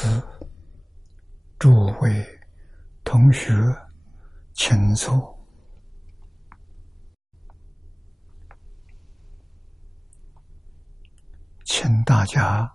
法师、诸位同学，请坐，请大家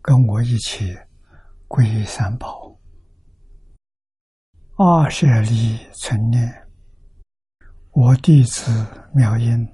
跟我一起皈依三宝。二舍利存念，我弟子妙音，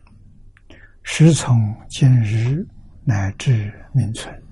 时从今日乃至明存，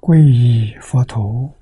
皈依佛陀，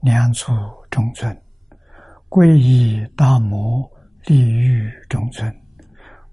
两足中尊；皈依大摩，利欲中尊；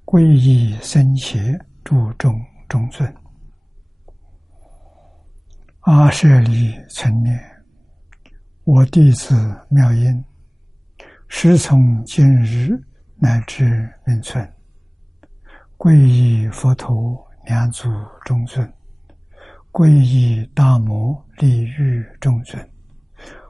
皈依僧伽，注众中尊。阿舍利存念，我弟子妙音。师从今日乃至明存，皈依佛陀两足中尊，皈依大摩利欲众尊，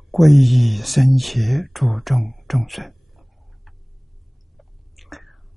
皈依僧伽诸众众尊。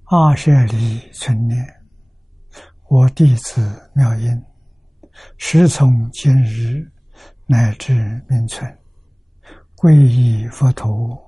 二舍利存念，我弟子妙音，时从今日乃至明存，皈依佛陀。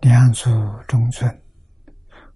两足中尊，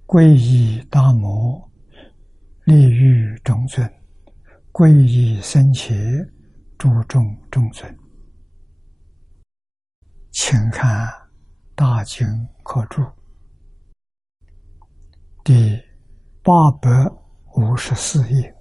皈依大摩，利欲众尊，皈依僧伽，诸众中尊。请看《大经课注》第八百五十四页，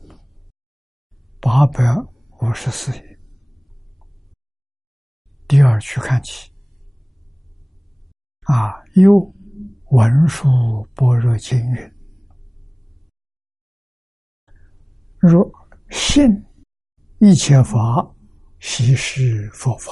八百五十四页，第二区看起。啊！又文殊般若经云：“若信一切法悉是佛法，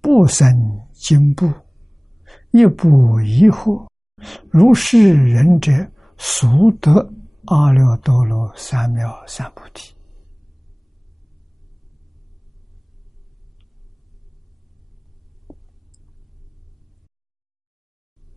不生惊怖，亦不疑惑。如是人者，速得阿耨多罗三藐三菩提。”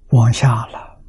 往下了，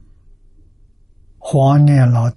黄念老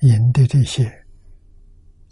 引的这些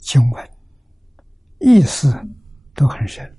经文，意思都很深。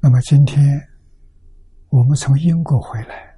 那么今天我们从英国回来，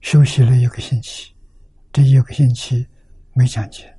休息了一个星期，这一个星期没讲解，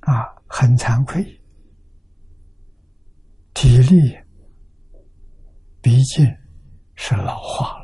啊，很惭愧。体力毕竟是老化了，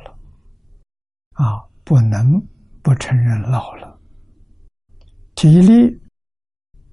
啊，不能不承认老了。体力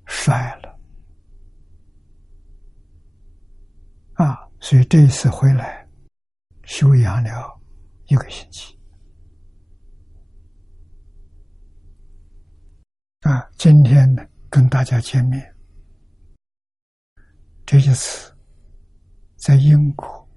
衰了，啊，所以这一次回来休养了一个星期，啊，今天呢跟大家见面，这一次。在英国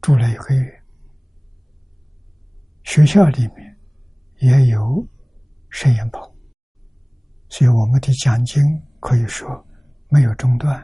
住了一个月，学校里面也有摄影棚，所以我们的讲经可以说没有中断。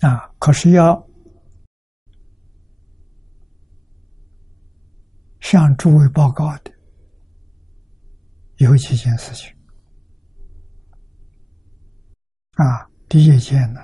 啊，可是要向诸位报告的有几件事情。啊，第一件呢，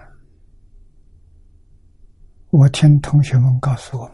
我听同学们告诉我，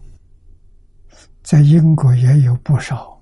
在英国也有不少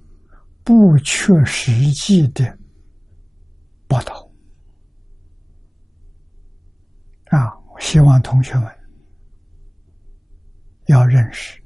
不确实际的报道。啊，我希望同学们要认识，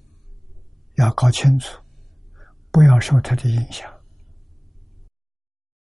要搞清楚，不要受他的影响。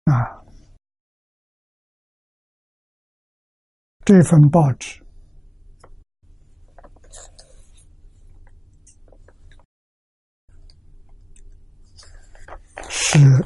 啊。这份报纸是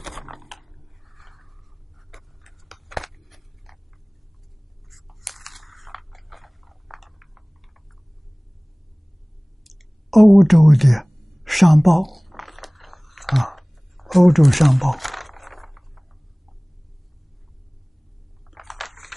欧洲的商报啊，欧洲商报，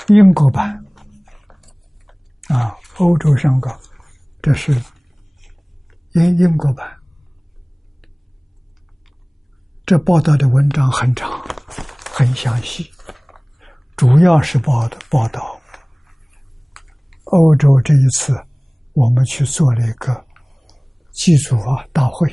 英国版。啊，欧洲上稿，这是英英国版。这报道的文章很长，很详细，主要是报的报道欧洲这一次我们去做了一个祭祖啊大会。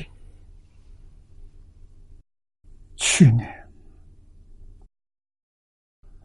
去年，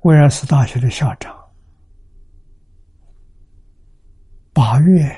威尔斯大学的校长八月，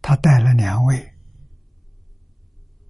他带了两位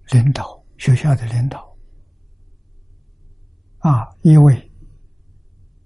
领导。学校的领导，啊，一位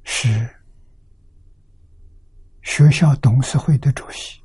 是学校董事会的主席，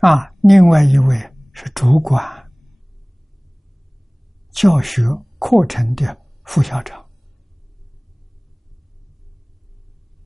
啊，另外一位是主管教学课程的副校长，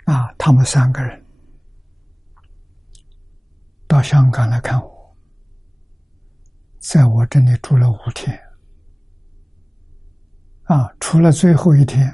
啊，他们三个人到香港来看我。在我这里住了五天，啊，除了最后一天，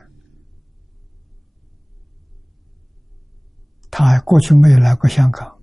他还过去没有来过香港，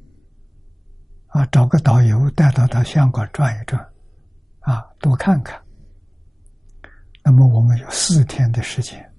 啊，找个导游带到他香港转一转，啊，多看看。那么我们有四天的时间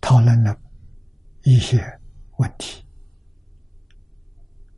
讨论了一些问题，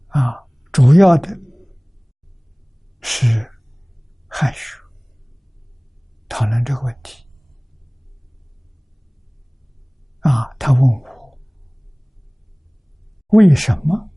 啊，主要的。是汉学讨论这个问题啊，他问我为什么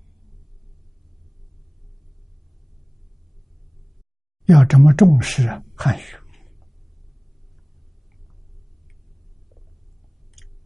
要这么重视汉学？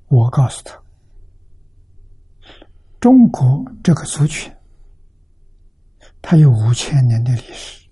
我告诉他，中国这个族群，它有五千年的历史。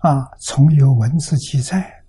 啊，从有文字记载，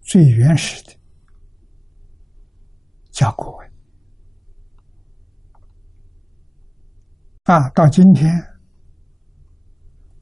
最原始的甲骨文，啊，到今天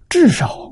至少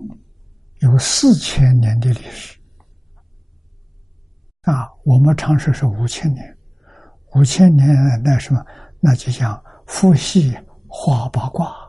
有四千年的历史。啊，我们常说是五千年，五千年那什么，那就像伏羲画八卦。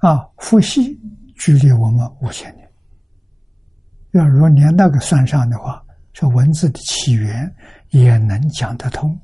啊，伏羲距离我们五千年。要如果连那个算上的话，这文字的起源也能讲得通。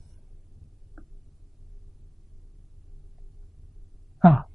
啊，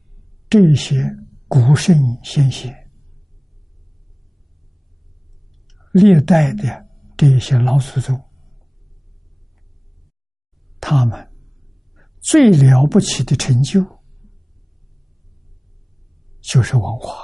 这些古圣先贤、历代的这些老祖宗，他们最了不起的成就。就是文化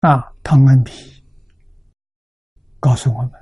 啊！汤恩比告诉我们，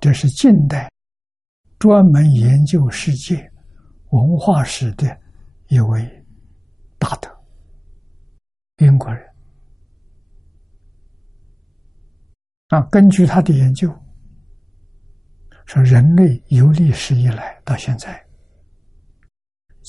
这是近代专门研究世界文化史的一位大德，英国人啊。根据他的研究，说人类有历史以来到现在。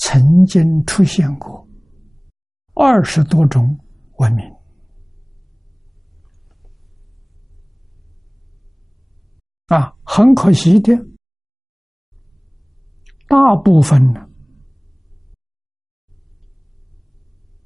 曾经出现过二十多种文明啊，很可惜的，大部分呢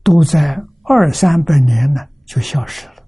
都在二三百年呢就消失了，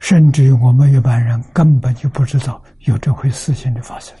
甚至于我们一般人根本就不知道有这回事情的发生。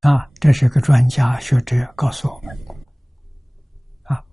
啊，这是个专家学者告诉我们，啊，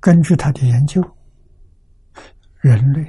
根据他的研究，人类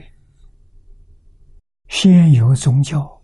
先有宗教，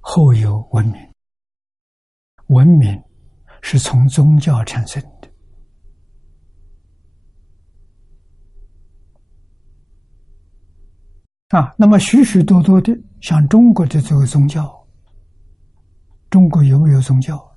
后有文明，文明是从宗教产生的，啊，那么许许多多的像中国的这个宗教。中国有没有宗教？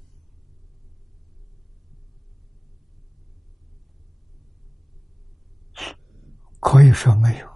可以说没有，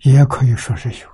也可以说是有。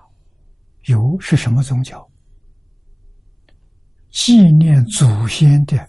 有是什么宗教？纪念祖先的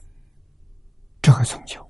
这个宗教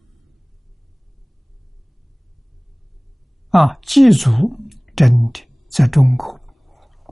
啊，祭祖真的在中国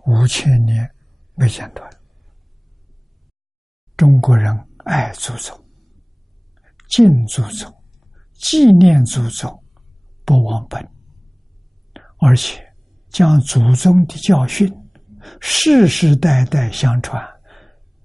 五千年没间断。中国人爱祖宗、敬祖宗、纪念祖宗，不忘本，而且将祖宗的教训世世代代相传，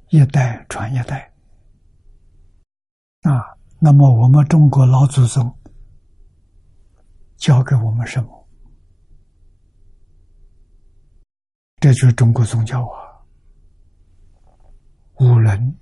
一代传一代。啊，那么我们中国老祖宗教给我们什么？这就是中国宗教啊，五伦。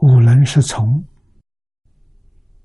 五伦是从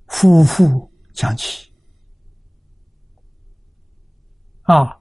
夫妇讲起啊，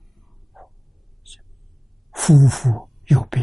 夫妇有别，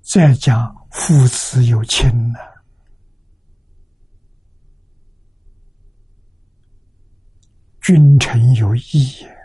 再讲父子有亲呢，君臣有义也。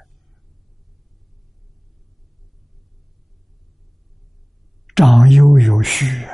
长幼有序，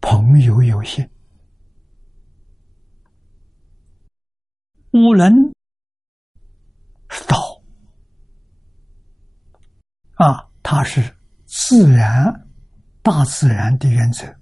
朋友有信。五伦是道啊，它是自然、大自然的原则，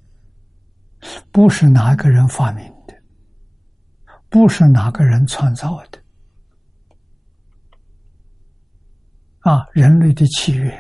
不是哪个人发明的，不是哪个人创造的。啊，人类的契约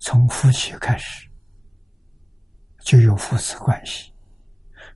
从夫妻开始就有父子关系，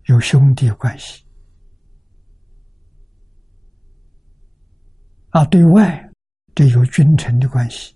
有兄弟关系。啊，对外这有君臣的关系，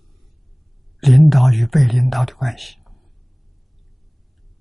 领导与被领导的关系。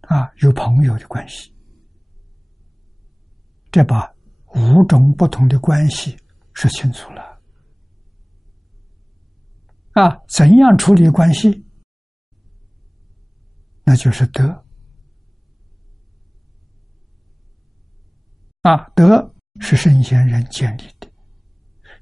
啊，有朋友的关系。这把五种不同的关系说清楚了。啊，怎样处理关系？那就是德。啊，德是圣贤人建立的，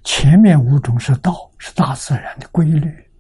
前面五种是道，是大自然的规律，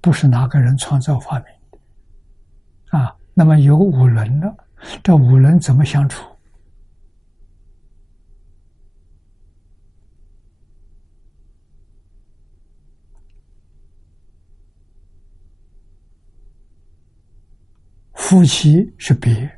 不是哪个人创造发明的。啊，那么有五伦了，这五伦怎么相处？夫妻是别，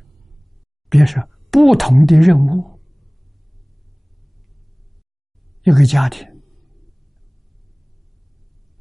别是不同的任务。一个家庭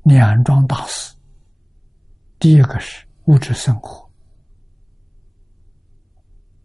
两桩大事，第一个是物质生活，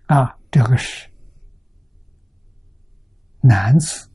啊，这个是男子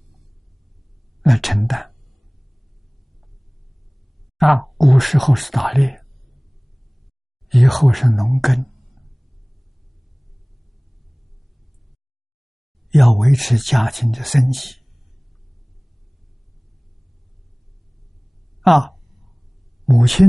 来承担，啊，古时候是打猎，以后是农耕。要维持家庭的生计啊！母亲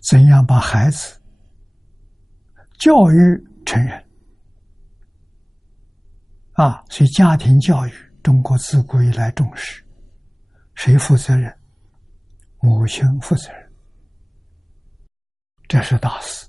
怎样把孩子教育成人啊？所以家庭教育，中国自古以来重视，谁负责任？母亲负责任，这是大事。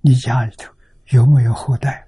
你家里头有没有后代？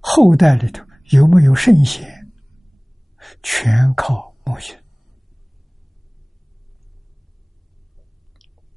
后代里头有没有圣贤，全靠母亲。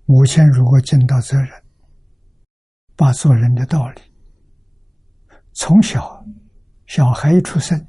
母亲如果尽到责任，把做人的道理，从小小孩一出生，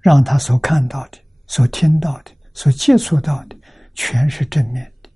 让他所看到的、所听到的、所接触到的，全是正面的，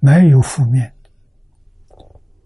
没有负面的。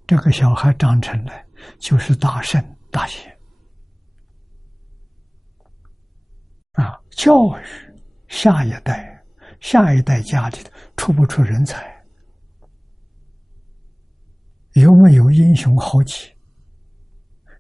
这个小孩长成来就是大圣。大贤啊，教育下一代，下一代家里出不出人才？有没有英雄豪杰？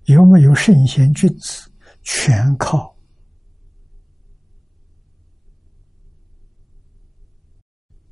有没有圣贤君子？全靠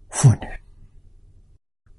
妇女。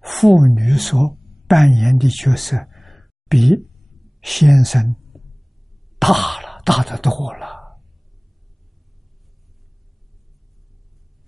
妇女所扮演的角色，比先生。大了，大的多了，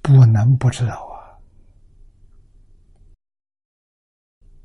不能不知道啊。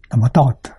那么道德，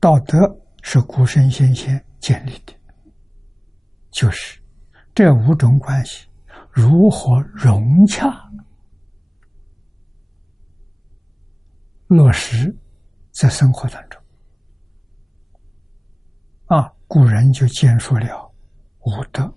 道德是古圣先贤建立的，就是这五种关系如何融洽落实在生活当中啊！古人就建说了五德：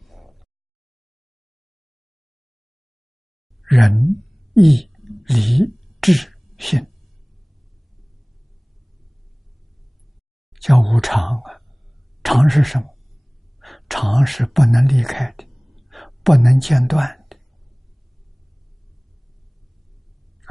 仁、义、礼、智、信，叫无常啊。常是什么？常是不能离开的，不能间断的。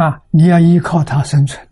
啊，你要依靠它生存。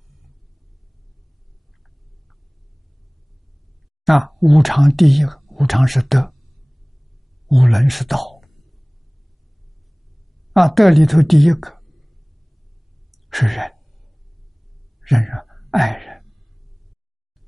啊，无常第一个，无常是德，无伦是道。啊，德里头第一个是人，人爱人，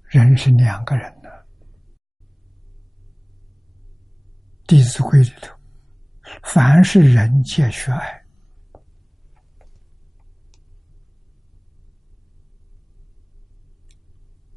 人是两个人的。《弟子规》里头，凡是人皆需爱，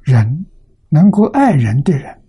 人能够爱人的人，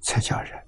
才叫人。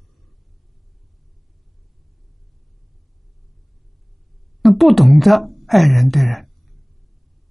那不懂得爱人的人，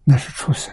那是畜生。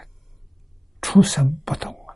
畜生不懂啊，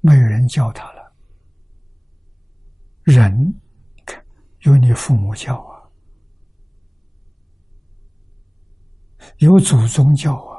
没有人教他了。人。有你父母教啊，有祖宗教啊，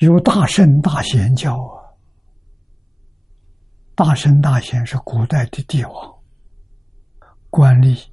有大圣大贤教啊。大圣大贤是古代的帝王、官吏、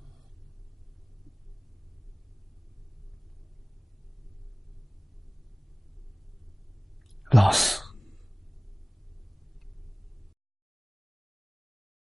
老师。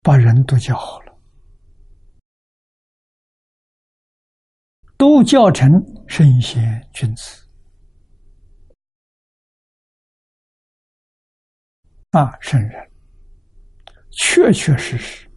把人都教好了，都教成圣贤君子啊，圣人，确确实实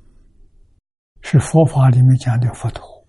是佛法里面讲的佛陀。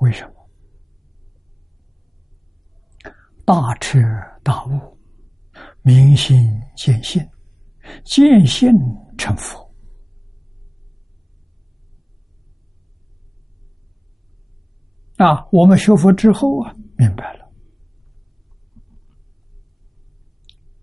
为什么？大彻大悟，明心见性。见性成佛啊！我们学佛之后啊，明白了。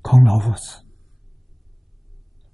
孔老夫子，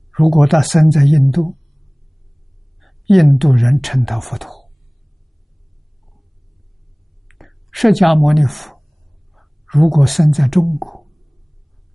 如果他生在印度，印度人称他佛陀；释迦牟尼佛，如果生在中国，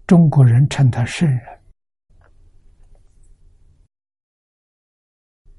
中国人称他圣人。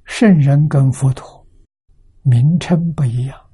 圣人跟佛陀名称不一样，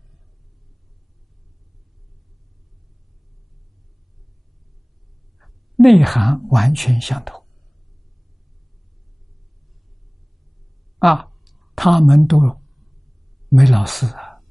内涵完全相同。啊，他们都没老师啊，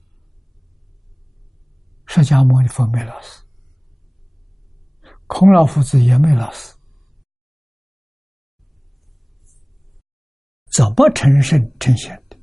释迦牟尼佛没老师，孔老夫子也没老师。怎么成圣成贤的？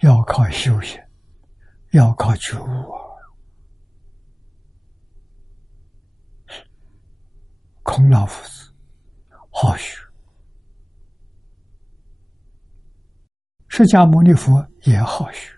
要靠修行，要靠觉悟啊！孔老夫子好学，释迦牟尼佛也好学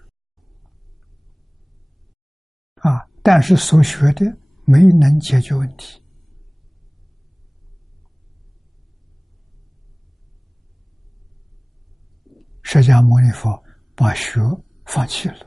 啊，但是所学的。没能解决问题，释迦牟尼佛把学放弃了，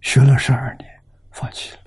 学了十二年，放弃了，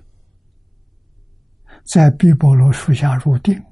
在毕波罗树下入定，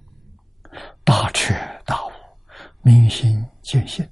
大彻大悟，明心见性，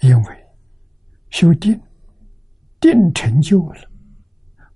因为修定。定成就了，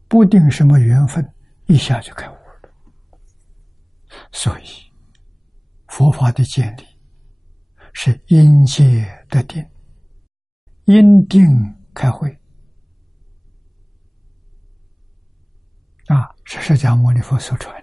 不定什么缘分，一下就开悟了。所以，佛法的建立是因界的定，因定开会。啊，是释迦牟尼佛所传。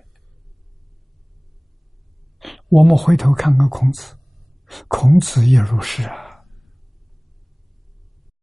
我们回头看看孔子，孔子也如是啊，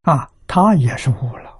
啊，他也是悟了。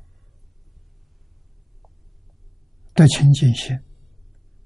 得清净心，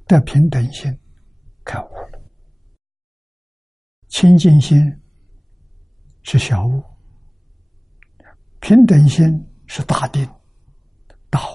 得平等心，开悟了。清净心是小物，平等心是大定、大悟。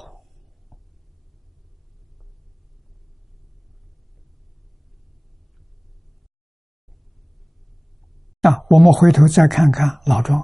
啊，我们回头再看看老庄、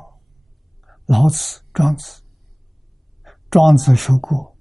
老子、庄子。庄子说过：“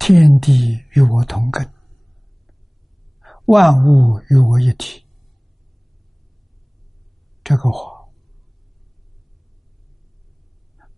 天地与我同根，万物与我一体。”这个话，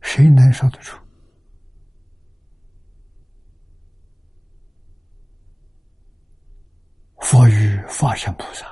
谁能说得出？佛与法身菩萨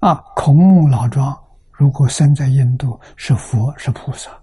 啊，孔孟老庄如果生在印度，是佛是菩萨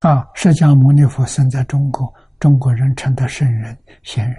啊；释迦牟尼佛生在中国，中国人称他圣人贤人，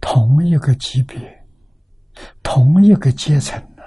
同一个级别，同一个阶层呢。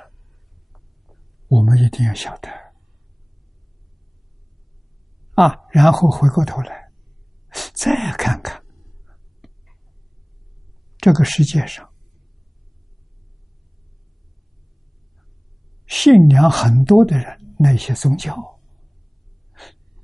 我们一定要晓得啊，然后回过头来再看看这个世界上信仰很多的人，那些宗教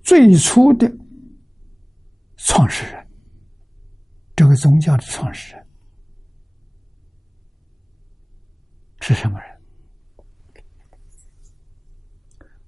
最初的创始人，这个宗教的创始人是什么人？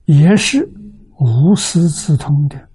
也是无师自通的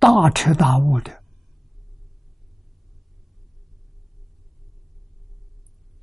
大彻大悟的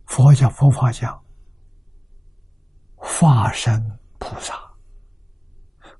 佛教佛法讲化身菩萨，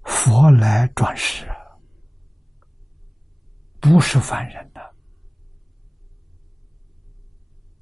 佛来转世，不是凡人的，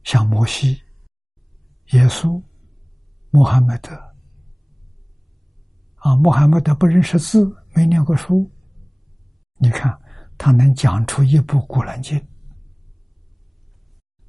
像摩西、耶稣、穆罕默德。啊，穆罕默德不认识字，没念过书。你看，他能讲出一部《古兰经》，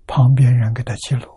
旁边人给他记录。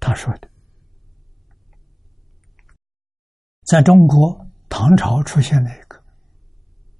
他说的，在中国唐朝出现了一个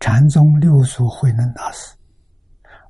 禅宗六祖慧能大师，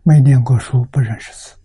没念过书，不认识字，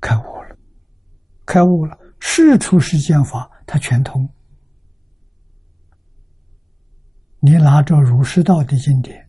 开悟了，开悟了，世出世间法，他全通。你拿着儒释道的经典，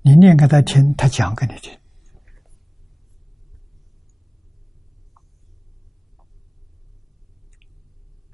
你念给他听，他讲给你听，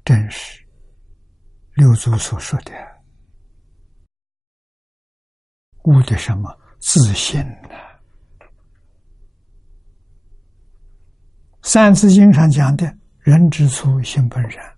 真是六祖所说的悟的什么自信呢？《三字经》上讲的“人之初，性本善”，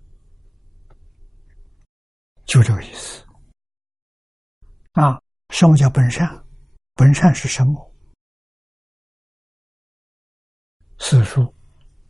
就这个意思。啊，什么叫本善？本善是什么？四书《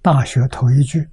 大学》头一句：“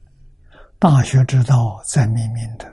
大学之道，在明明德。”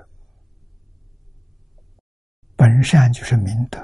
本善就是明德，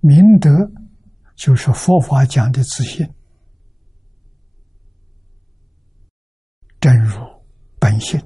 明德就是佛法讲的自信，真如本性，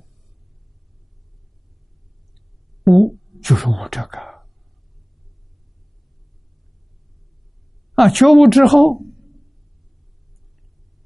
无。就是悟这个啊，觉悟之后，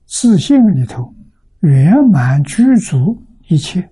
自信里头圆满具足一切。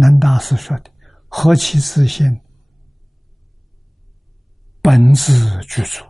南大师说的：“何其自信，本自具足。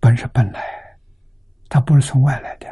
本是本来，它不是从外来的，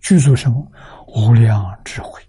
具足什么？无量智慧。”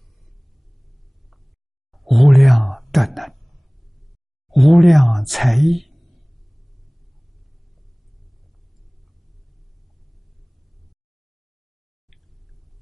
无量德能，无量才艺，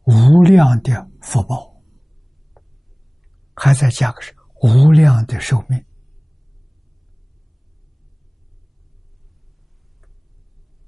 无量的福报，还在加个是无量的寿命。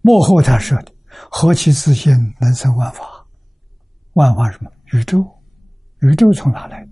幕后他说的：“何其自信，能生万法？万法什么？宇宙？宇宙从哪来？”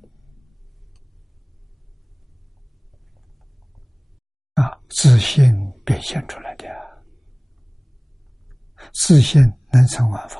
啊，自信表现出来的，自信能成万法，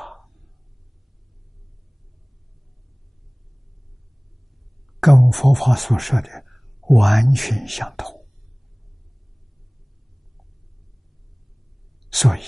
跟佛法所说的完全相同。所以，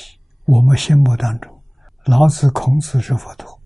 我们心目当中，老子、孔子是佛陀，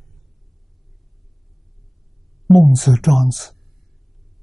孟子、庄子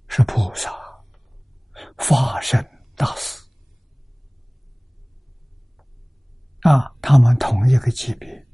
是菩萨，法身大师。啊，他们同一个级别，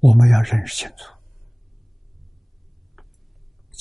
我们要认识清楚。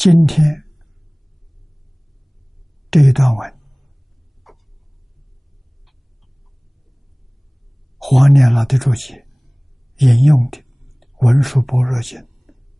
今天这一段文，黄念老的注解引用的《文殊般若经》《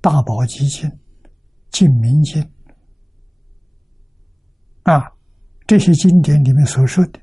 大宝积经》《净明经》啊，这些经典里面所说的。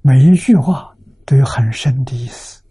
每一句话都有很深的意思，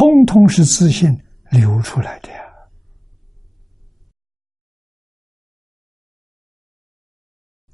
通通是自信流出来的呀。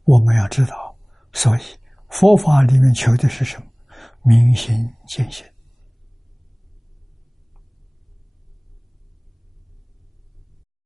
我们要知道，所以佛法里面求的是什么？明心见性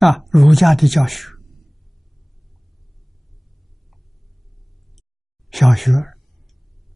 啊！儒家的教学。小学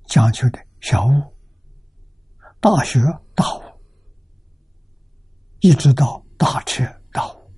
讲究的小悟，大学大悟，一直到大彻大悟。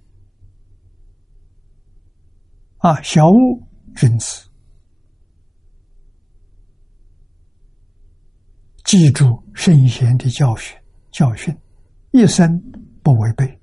啊，小悟君子，记住圣贤的教训教训，一生不违背，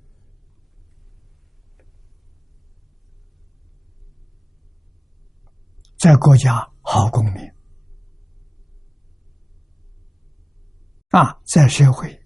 在国家。好公民啊，在社会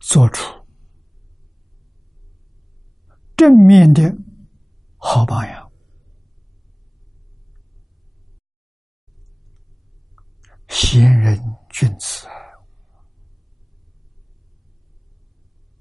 做出正面的好榜样，贤人君子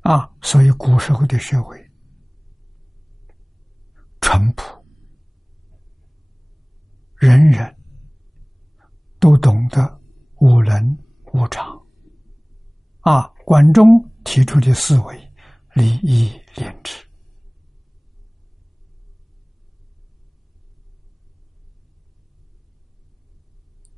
啊！所以古时候的社会淳朴。人人都懂得无能无常，啊！管仲提出的思维，礼义廉耻，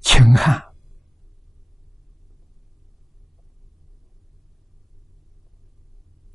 秦汉，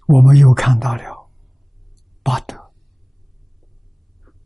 我们又看到了八德。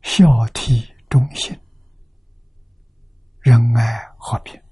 孝悌忠信，仁爱和平。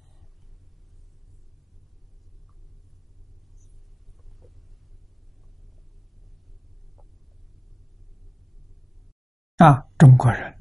啊，中国人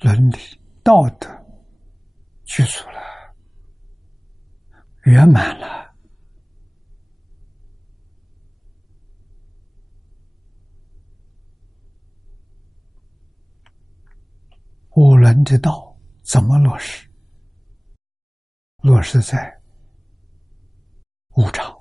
伦理道德具足了，圆满了。五伦之道怎么落实？落实在无常。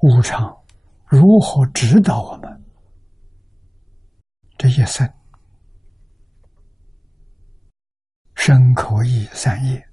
无常如何指导我们这一生？身可以三业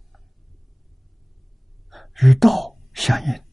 与道相应，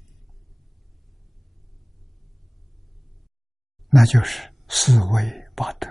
那就是四维八德。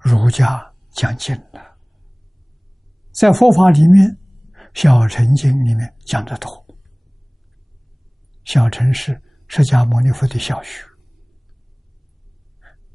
儒家讲尽了，在佛法里面，《小乘经》里面讲的多。小城市释迦牟尼佛的小学，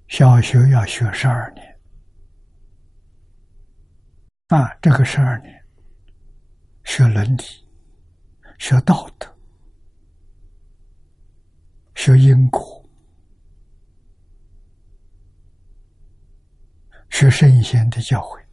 小学要学十二年，啊，这个十二年学伦理，学道德，学因果。学圣贤的教诲，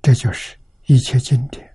这就是一切经典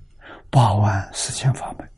八万四千法门。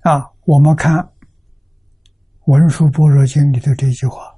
啊！我们看文殊般若经》里头这句话：“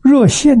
若信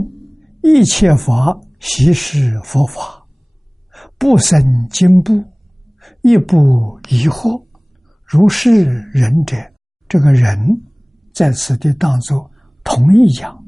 一切法悉是佛法，不生惊怖，亦不疑惑。如是人者，这个人在此地当作同意讲，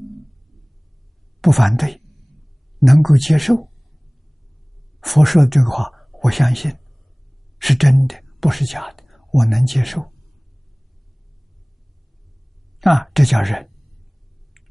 不反对，能够接受。佛说这个话，我相信是真的，不是假的，我能接受。”啊，这叫忍，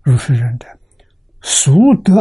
如是忍者，熟得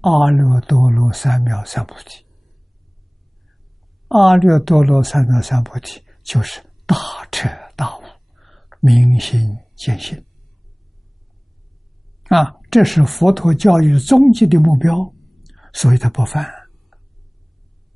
阿耨多罗三藐三菩提。阿耨多罗三藐三菩提就是大彻大悟、明心见性。啊，这是佛陀教育终极的目标，所以他不翻。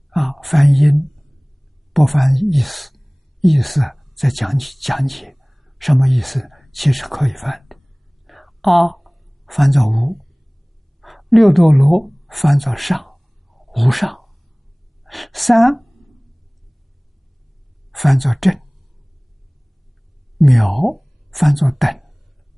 啊，翻音，不翻意思，意思在讲解讲解什么意思。其实可以翻的，阿翻作无，六多罗翻作上，无上，三。翻作正，秒。翻作等，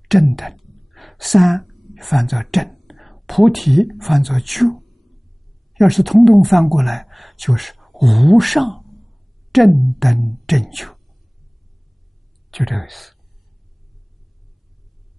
正等，三。翻作正，菩提翻作觉，要是通通翻过来，就是无上正等正觉，就这个意思。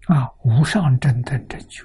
啊，无上正等正觉，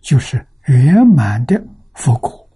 就是圆满的佛果。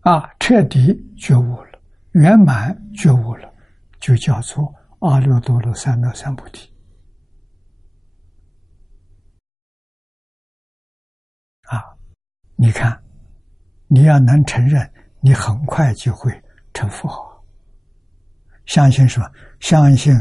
啊，彻底觉悟了，圆满觉悟了，就叫做阿耨多罗三藐三菩提。啊，你看，你要能承认，你很快就会成佛。相信什么？相信。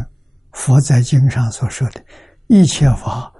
佛在经上所说的一切法，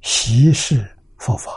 悉是佛法。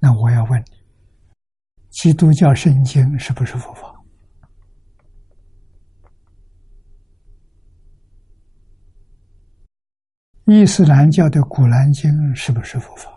那我要问你：基督教圣经是不是佛法？伊斯兰教的古兰经是不是佛法？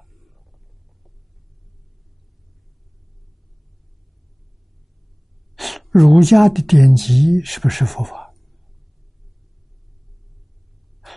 儒家的典籍是不是佛法？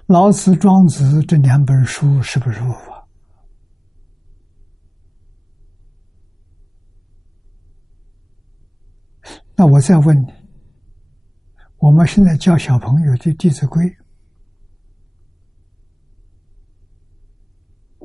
老子、庄子这两本书是不是佛法？那我再问你：我们现在教小朋友的《弟子规》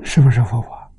是不是佛法？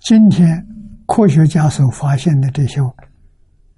今天？科学家所发现的这些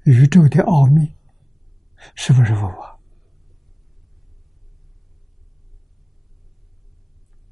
宇宙的奥秘，是不是佛法？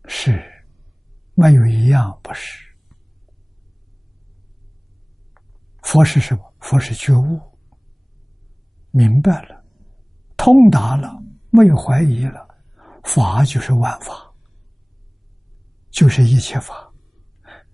是，没有一样不是。佛是什么？佛是觉悟，明白了，通达了，没有怀疑了。法就是万法，就是一切法。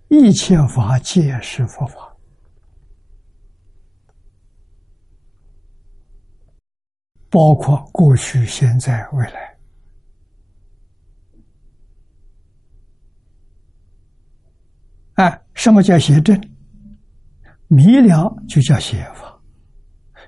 一切法皆是佛法，包括过去、现在、未来。哎，什么叫邪正？迷了就叫邪法，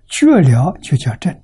觉了就叫正。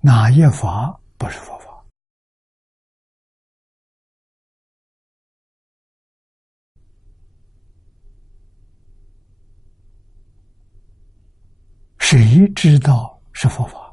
哪一法不是佛法？谁知道是佛法？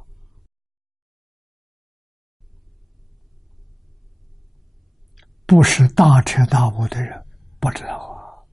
不是大彻大悟的人不知道啊。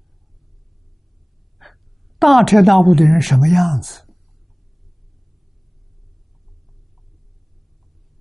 大彻大悟的人什么样子？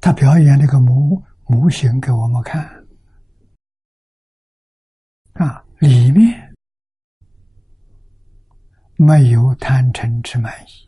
他表演那个模模型给我们看啊，里面没有贪嗔痴慢疑。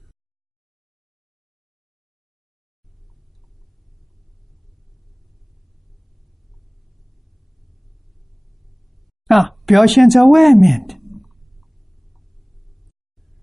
啊，表现在外面的，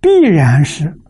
必然是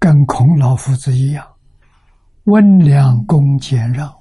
跟孔老夫子一样，温良恭俭让，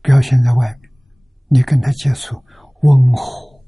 表现在外面。你跟他接触，温和，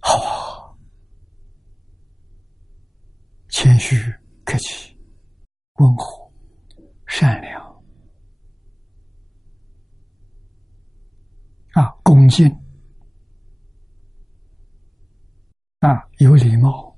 好，谦虚客气，温和，善良，啊，恭敬，啊，有礼貌。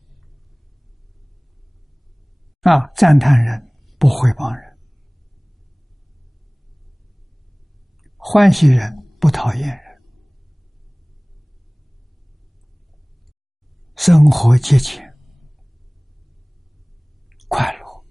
啊！赞叹人不毁谤人，欢喜人不讨厌人，生活节俭快乐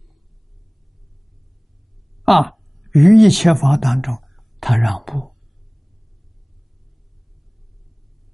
啊！于一切法当中，他让步、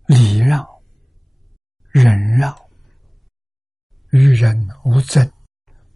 礼让、忍让，与人无争。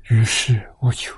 与世无求，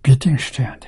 必定是这样的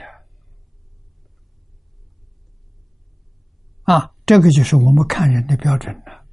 啊！这个就是我们看人的标准了。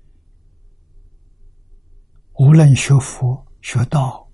无论学佛、学道、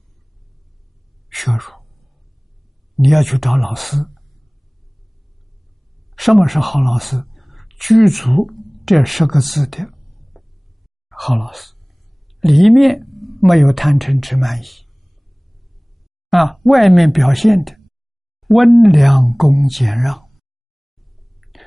学儒，你要去找老师。什么是好老师？具足这十个字的好老师，里面。没有贪嗔痴慢疑，啊，外面表现的温良恭俭让，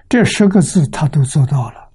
这十个字他都做到了，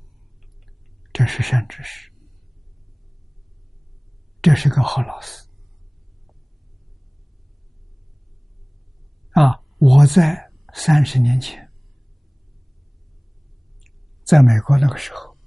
这是善知识，这是个好老师。啊，我在三十年前，在美国那个时候。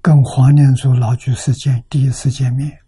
跟黄念祖老居士见第一次见面，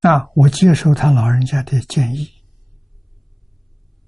那，我接受他老人家的建议，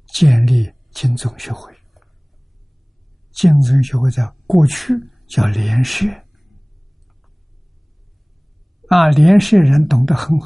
建立金宗学会。金宗学会在过去叫联社，啊，联社人懂得很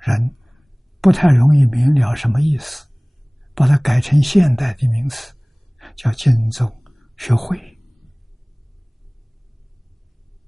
人不太容易明了什么意思，把它改成现代的名词，叫金宗学会。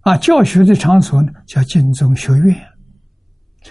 啊，教学的场所呢叫净宗学院，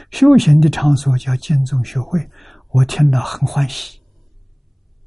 修行的场所叫净宗学会。我听到很欢喜，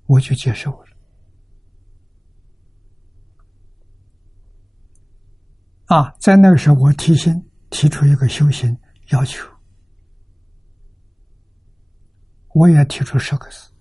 我就接受了。啊，在那个时候，我提醒提出一个修行要求，我也提出十个字：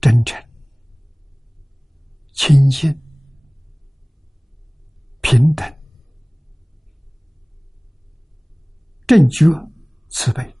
真诚、清净。平等、正觉、慈悲，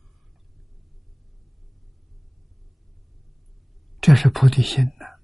这是菩提心的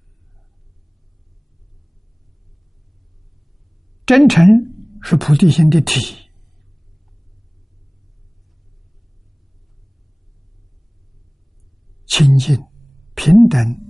真诚，是菩提心的体；清净、平等。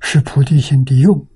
是菩提心的用。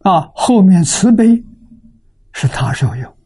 啊，后面慈悲是他受用，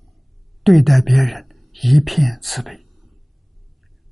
对待别人一片慈悲，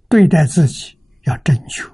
对待自己要正确，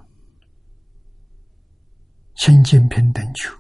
清净平等求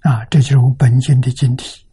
啊，这就是我们本经的经体。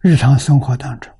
日常生活当中。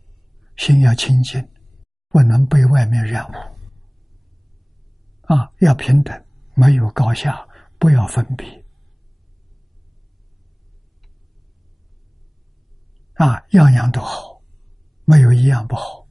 心要清净，不能被外面染污。啊，要平等，没有高下，不要分别。啊，样样都好，没有一样不好。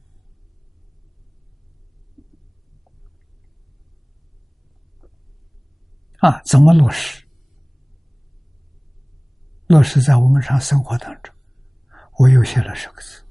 啊，怎么落实？落实在我们日常生活当中，我又写了十个字。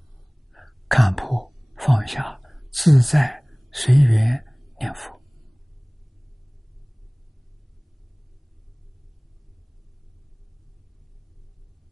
看破放下，自在随缘念佛。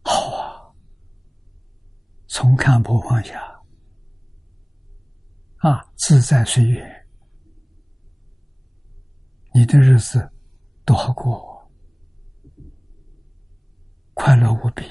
好啊，从看破放下啊，自在随缘，你的日子多好过快乐无比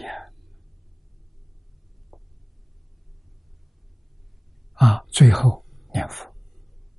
啊！啊，最后念佛，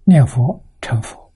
念佛成佛，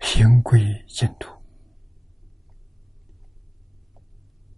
行归净土。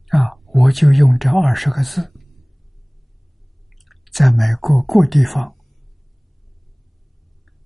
啊，我就用这二十个字，在美国各地方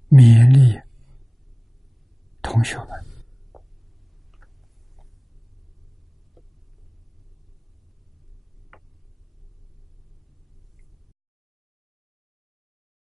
勉励同学们。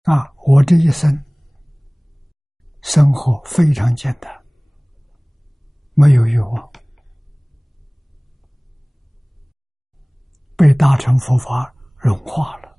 啊，我这一生生活非常简单，没有欲望，被大乘佛法融化了。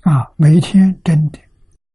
啊，每一天真的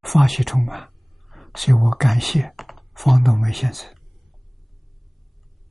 法喜充满，所以我感谢方东梅先生，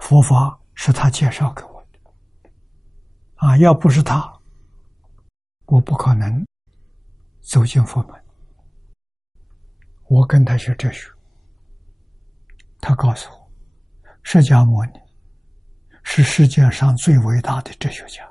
佛法是他介绍给我的。啊，要不是他。我不可能走进佛门。我跟他学哲学，他告诉我，释迦牟尼是世界上最伟大的哲学家。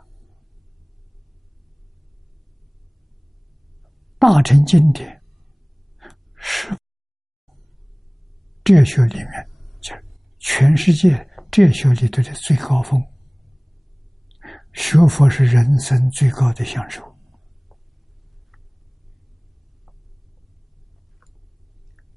大乘经典是哲学里面，就全世界哲学里头的最高峰。学佛是人生最高的享受。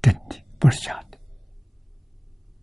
真的不是假的。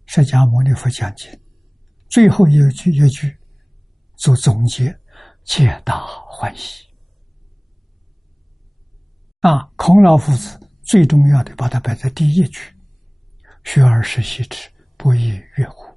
释迦牟尼佛讲经，最后一句一句做总结，皆大欢喜。啊，孔老夫子最重要的把它摆在第一句：“学而时习之，不亦乐乎？”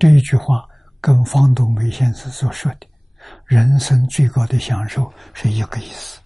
这一句话跟方东梅先生所说的“人生最高的享受”是一个意思。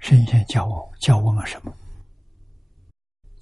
神仙教我教我们什么？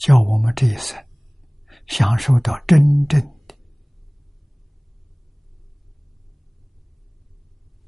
叫我们这一生享受到真正的、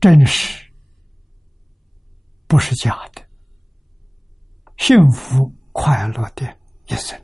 真实，不是假的，幸福快乐的一生。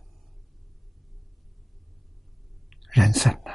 人生呐，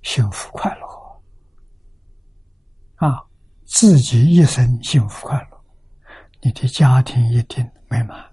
幸福快乐啊，自己一生幸福快乐。你的家庭一定美满、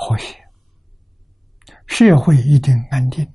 和谐，社会一定安定，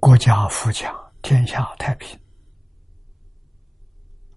国家富强，天下太平，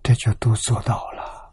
这就都做到了，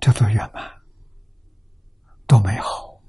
这都圆满，多美好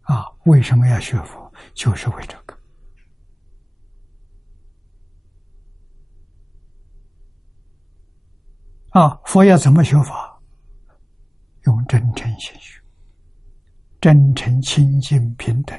啊！为什么要学佛？就是为这个。啊，佛要怎么学法？用真诚心学，真诚、清净、平等，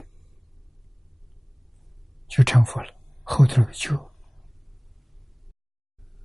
就成佛了。后头就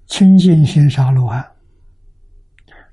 清净心沙罗汉，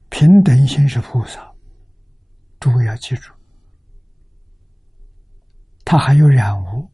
平等心是菩萨。诸位要记住，他还有染污，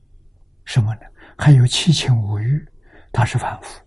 什么呢？还有七情五欲，他是凡夫，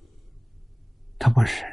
他不是。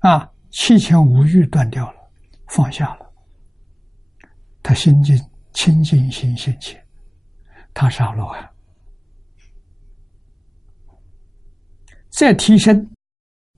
啊，七情五欲断掉了，放下了，他心境清净心现前，他是阿罗汉。再提升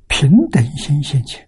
平等心现前，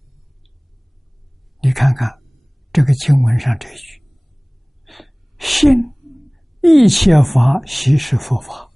你看看这个经文上这一句：“心一切法悉是佛法”，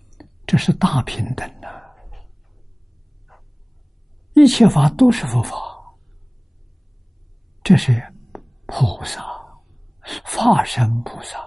这是大平等呐，一切法都是佛法。这是菩萨，化身菩萨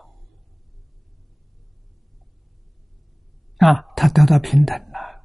啊，他得到平等了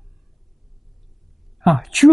啊，觉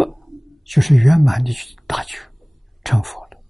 就是圆满的去大觉，成佛了。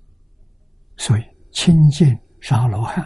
所以清净沙罗汉，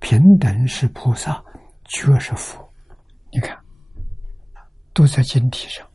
平等是菩萨，觉是佛。你看，都在经体上。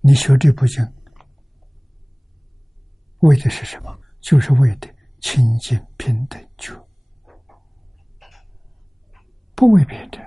你学这部经。为的是什么？就是为的清净平等觉，不为别的，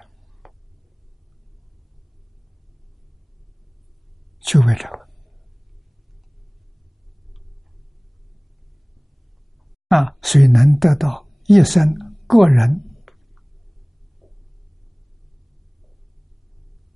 就为这个。啊，谁能得到一生个人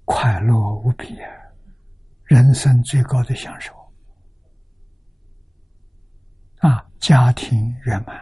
快乐无比啊！人生最高的享受啊，家庭圆满，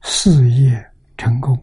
事业成功，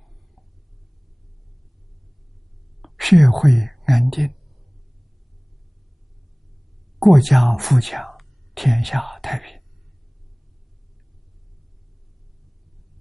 社会安定，国家富强，天下太平。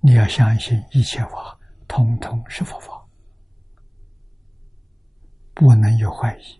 你要相信一切法，通通是佛法，不能有怀疑。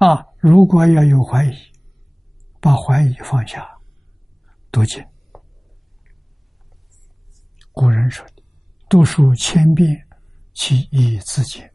啊，如果要有怀疑，把怀疑放下，读经。古人说：“读书千遍，其义自见。”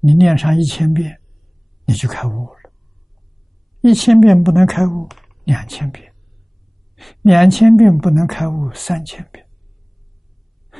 你念上一千遍，你就开悟了。一千遍不能开悟。两千遍，两千遍不能开悟，三千遍，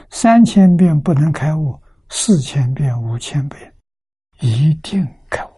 三千遍不能开悟，四千遍、五千遍一定开。悟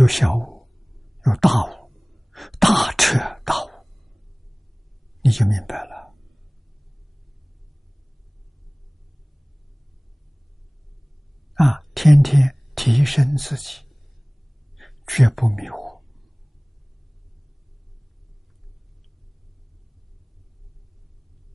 有小悟，有大悟，大彻大悟，你就明白了。啊，天天。提升自己，绝不迷惑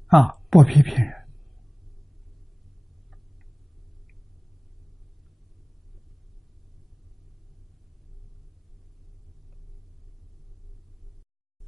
啊！不批评人，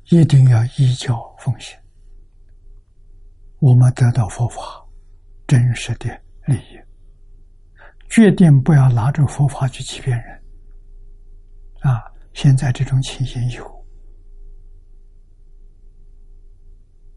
一定要依教奉行。我们得到佛法真实的利益。决定不要拿着佛法去欺骗人，啊！现在这种情形有，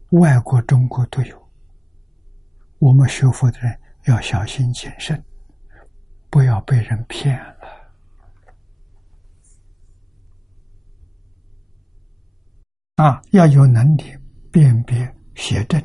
外国、中国都有。我们学佛的人要小心谨慎，不要被人骗了。啊，要有能力辨别邪正，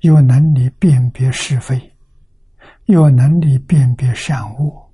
有能力辨别是非。有能力辨别善恶，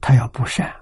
他要不善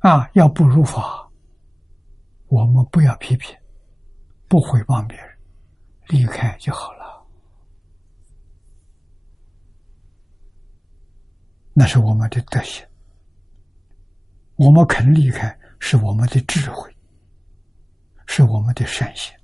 啊，要不如法，我们不要批评，不诽谤别人，离开就好了。那是我们的德行，我们肯离开，是我们的智慧，是我们的善心。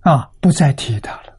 啊，不再提他了。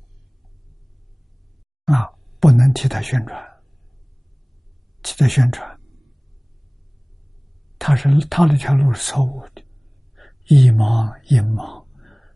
啊，不能替他宣传，替他宣传，他是他那条路是错误的，一盲一盲，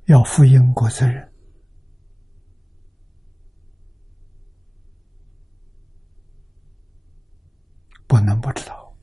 要负因果责任，不能不知道。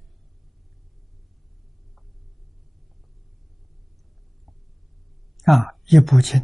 啊，一部经。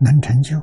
能成就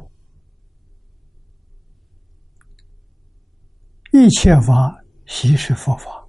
一切法，悉是佛法。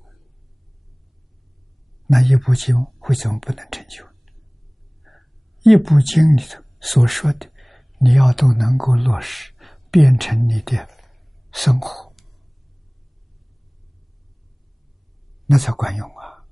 那一部经为什么不能成就？一部经里头所说的，你要都能够落实，变成你的生活，那才管用啊！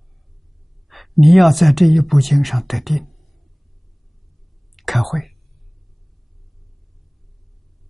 你要在这一部经上得定，开会。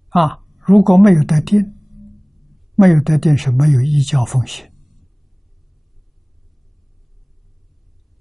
啊，如果没有得定，没有得定是没有依教奉行，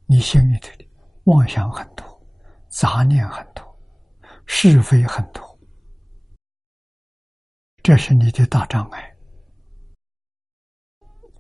你心里头的妄想很多，杂念很多，是非很多，这是你的大障碍。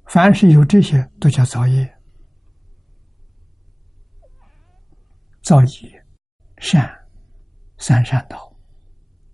凡是有这些，都叫造业，造业善，三善道。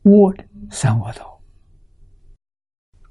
恶三恶道，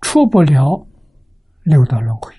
出不了六道轮回，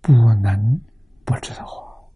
不能不知道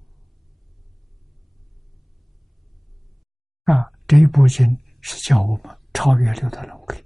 啊！这一部经是教我们超越六道轮回，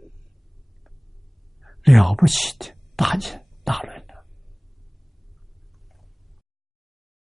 了不起的大经大论的。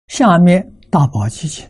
下面大宝积经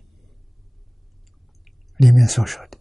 里面所说的。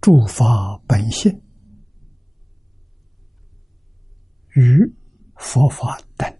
诸法本性与佛法等，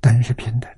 等是平等。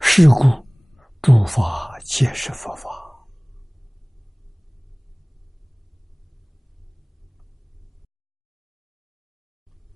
是故，诸法皆是佛法。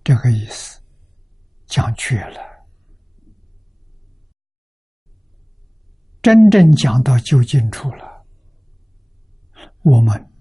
这个意思讲绝了。真正讲到究竟处了，我们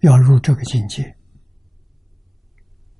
要入这个境界，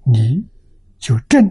你就正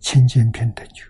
清净平等觉。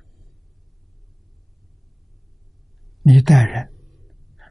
你待人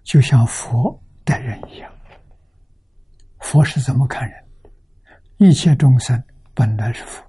就像佛待人一样。佛是怎么看人？一切众生本来是佛，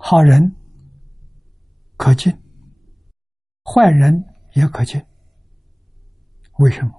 好人可敬，坏人。也可见，为什么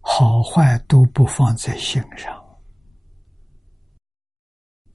好坏都不放在心上？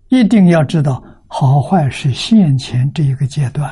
一定要知道，好坏是现前这一个阶段，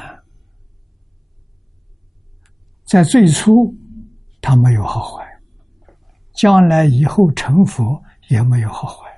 在最初他没有好坏，将来以后成佛也没有好坏，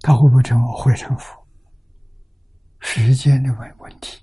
他会不会成佛？会成佛，时间的问问题。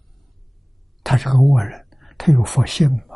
他是个恶人，他有佛性吗？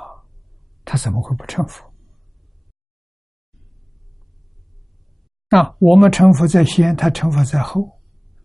他怎么会不成佛？那我们成佛在先，他成佛在后，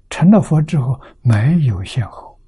成了佛之后没有先后，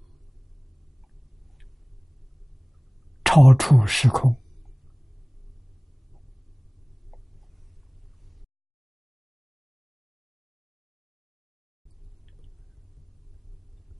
超出时空，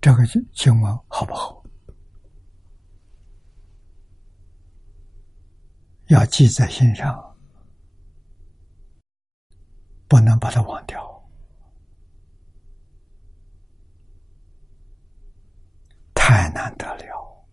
这个经文好不好？要记在心上，不能把它忘掉，太难得了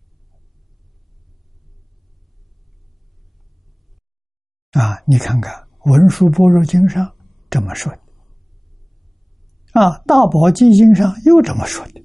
啊！你看看《文殊般若经》上这么说的，啊，《大宝积经》上又这么说的。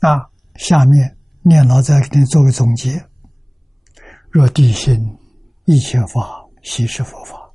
啊，下面念老再给你做个总结：若地心一切法悉是佛法，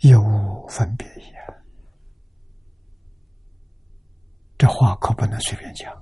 有无分别也。这话可不能随便讲。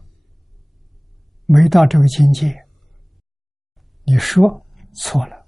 没到这个境界，你说错了。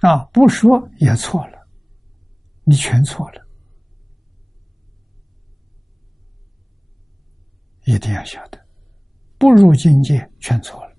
啊，不说也错了，你全错了。一定要晓得，不入境界全错了。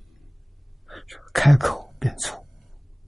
开口便错，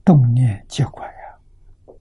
动念皆怪呀，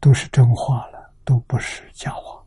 都是真话了，都不是假话。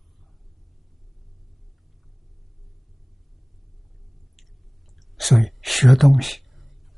所以学东西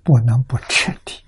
不能不彻底，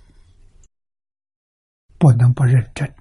不能不认真。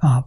啊，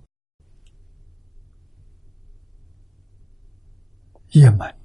一门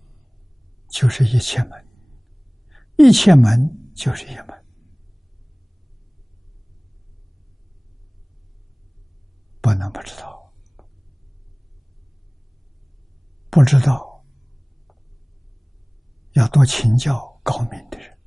就是一切门，一切门就是一门，不能不知道，不知道要多请教高明的人，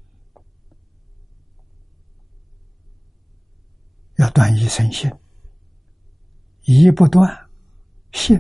要断一生信。一不断，信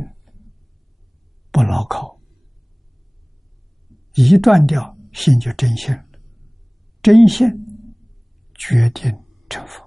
不牢靠；一断掉，信就真信了。真信决定成佛。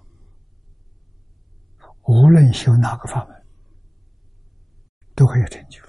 无论修哪个法门，都会有成就。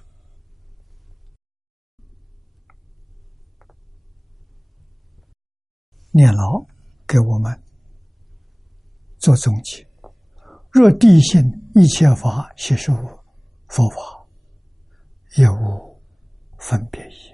念老给我们做总结。若地性一切法悉是佛法，也无分别心。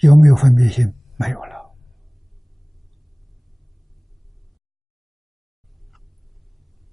有没有分别心？没有了。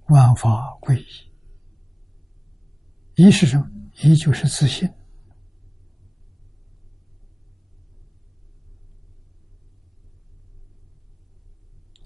万法归一，一是什么？一就是自信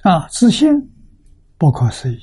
啊，自信不可思议，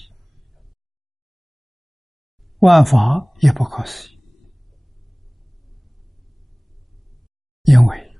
万法也不可思议，因为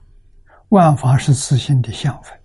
万法是自信的相分。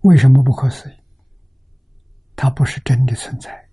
为什么不可思议？它不是真的存在。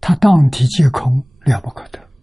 它当体皆空，了不可得。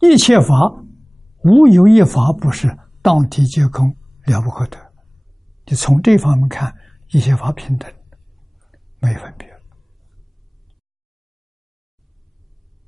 一切法无有一法不是当体皆空，了不可得。你从这方面看，一切法平等，没分别。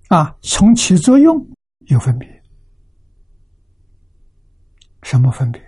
啊，从起作用有分别，什么分别？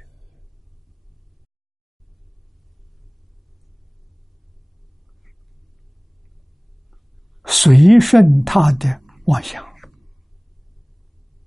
随顺他的妄想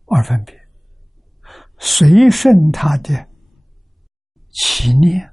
二分别，随顺他的起念，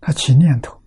他起念头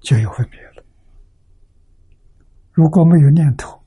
就有分别了。如果没有念头，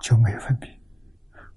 就没有分别；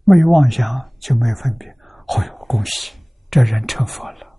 没有妄想，就没有分别。哦哟，恭喜这人成佛了。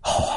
好啊！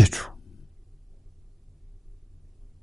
记住，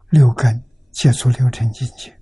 六根接触六尘境界：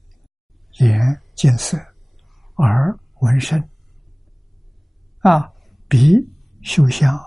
眼见色，耳闻声，啊，鼻嗅香，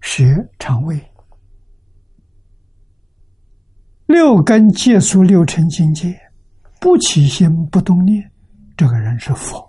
舌尝味。六根接触六尘境界，不起心不动念，这个人是佛。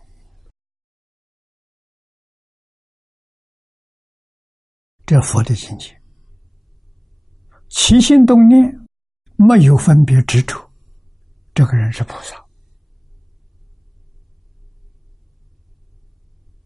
这佛的境界，起心动念没有分别执着，这个人是菩萨。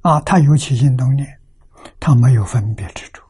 啊，他有起心动念，他没有分别执着。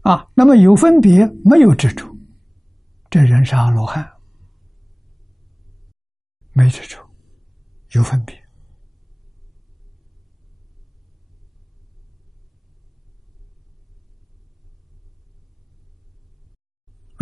啊，那么有分别没有执着，这人是阿罗汉，没执着，有分别。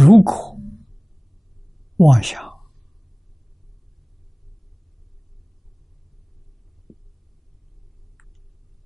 如果妄想、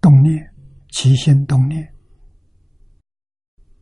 动念、起心动念、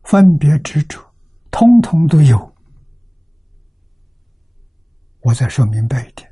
分别执着，通通都有。我再说明白一点：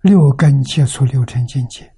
六根接触六尘境界，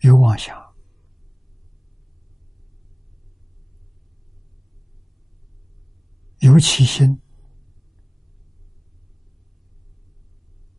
有妄想。有起心，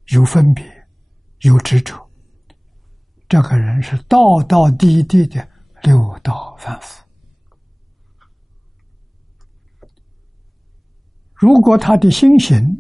有分别，有执着，这个人是道道地地的六道凡夫。如果他的心行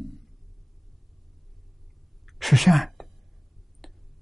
是善的，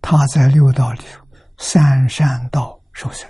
他在六道里头三善道受生；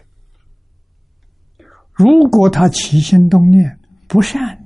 如果他起心动念不善，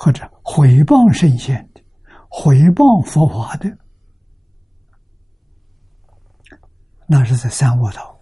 或者毁谤圣贤的，毁谤佛法的，那是在三恶道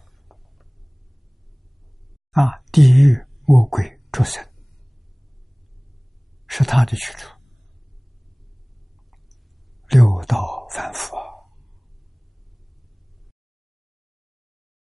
啊，地狱、魔鬼、畜生，是他的去处。六道反复啊。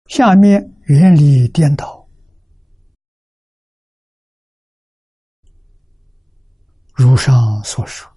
下面原理颠倒。如上所说，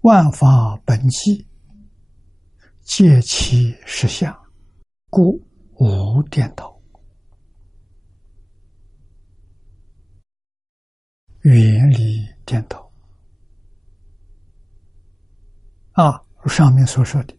万法本寂，皆其实相，故无颠倒。原理颠倒啊！上面所说的《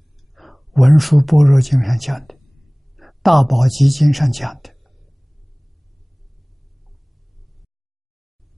文殊般若经》上讲的，《大宝积经》上讲的，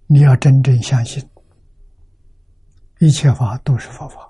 你要真正相信。一切法都是佛法，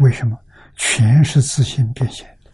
为什么？全是自信变现的。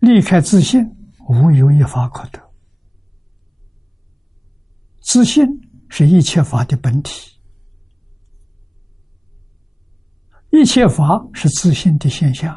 离开自信，无有一法可得。自信是一切法的本体，一切法是自信的现象。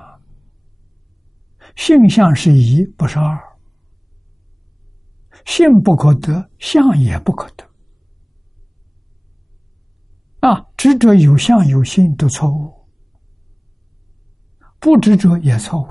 性相是一，不是二。性不可得，相也不可得。啊，执着有相有性都错误，不执着也错误。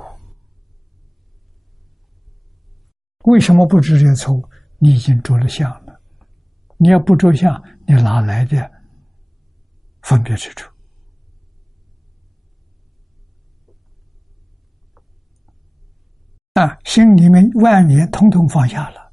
为什么不执着错误？你已经着了相了，你要不着相，你哪来的分别之处？啊，心里面万年统统放下了，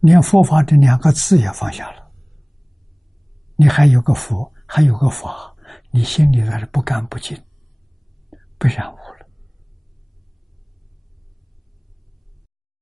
连佛法这两个字也放下了。你还有个佛，还有个法，你心里还是不干不净，不染污了。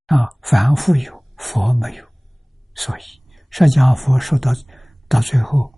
啊，凡夫有，佛没有，所以释迦佛说到到最后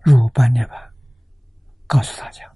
入般涅槃，告诉大家，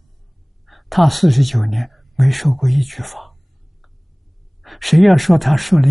他四十九年没说过一句法。谁要说他说了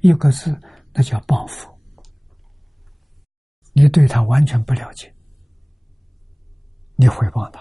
一个字，那叫报复。你对他完全不了解，你回报他，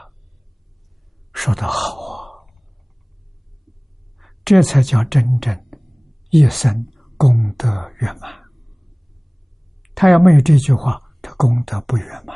说的好啊，这才叫真正一生功德圆满。他要没有这句话，他功德不圆满。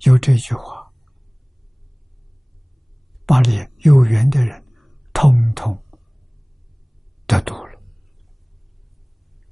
有这句话。把你有缘的人，通通得度了，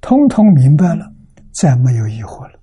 通通明白了，再没有疑惑了。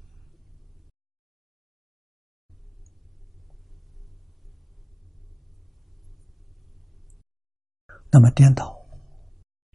那么颠倒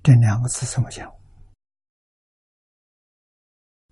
这两个字怎么讲？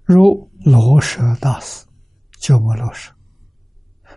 如罗舍大师鸠摩罗什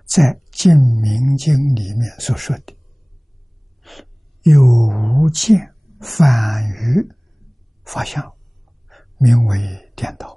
在《净明经》里面所说的。有无见反于法相，名为颠倒。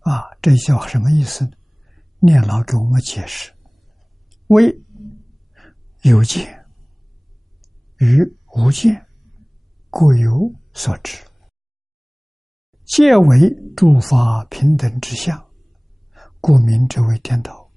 啊，这叫什么意思呢？念老给我们解释：为有见与无见各有所知，皆为诸法平等之相，故名之为颠倒。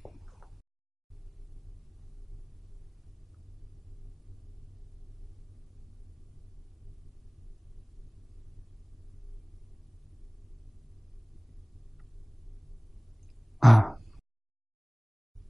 啊，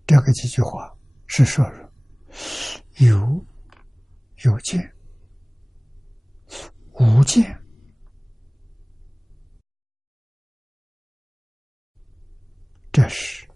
这个几句话是说有有见。无见，这是。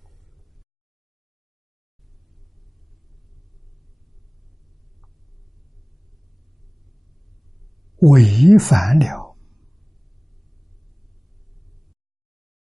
违反了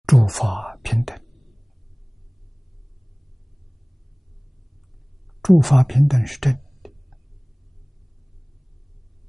诸法平等。诸法平等是真的，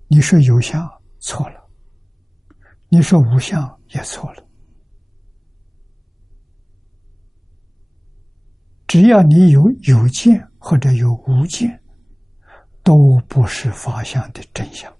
你说有相错了，你说无相也错了。只要你有有见或者有无见，都不是法相的真相。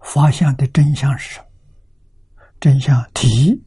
法相的真相是什么？真相体。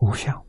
无相，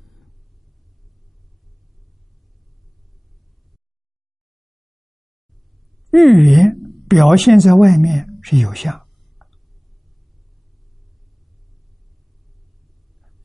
语言表现在外面是有相，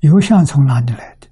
有相从哪里来的？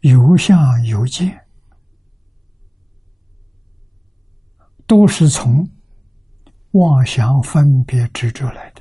有相有见，都是从妄想分别执着来的。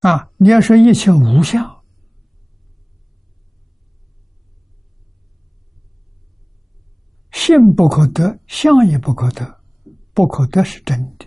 啊！你要说一切无相，性不可得，相也不可得，不可得是真的。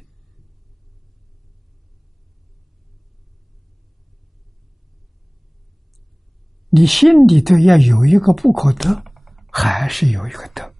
你心里头要有一个不可得，还是有一个得，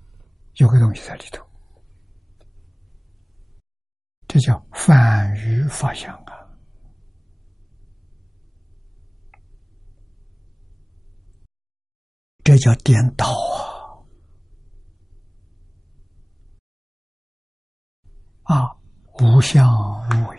有个东西在里头。这叫反于法相啊！这叫颠倒啊！啊，无相无为，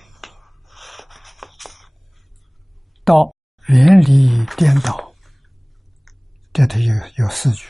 到原理颠倒，这里有有四句。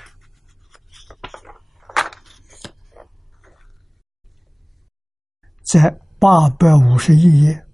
在八百五十一页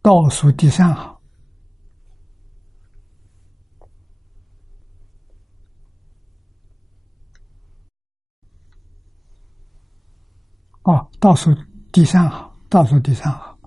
倒数第三行哦，倒数第三行，倒数第三行，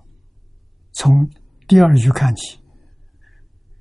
从第二句看起，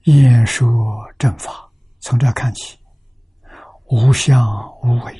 演说正法，从这看起，无相无为，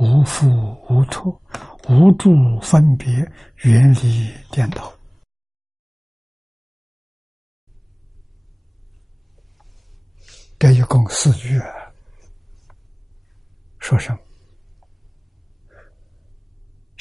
无复无托。无助分别，远离颠倒。这一共四句，说什么？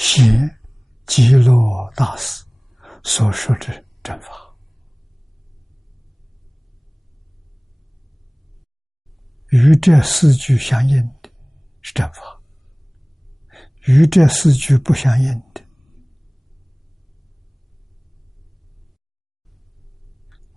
写极乐大师所说之正法，与这四句相应的是正法。与这四句不相应的，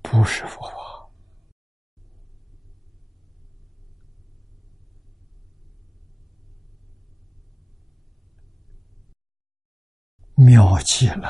不是佛法，妙极了。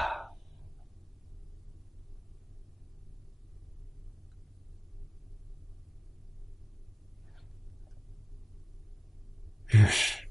于是。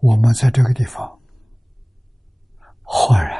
我们在这个地方，豁然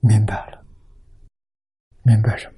明白了，明白什么？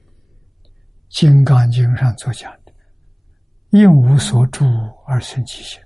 《金刚经》上所讲的“应无所住而生其心”，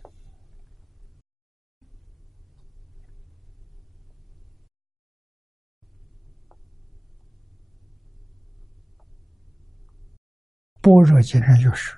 般若经上就是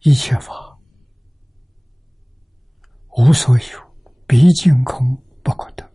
一切法。无所有，毕竟空不可得，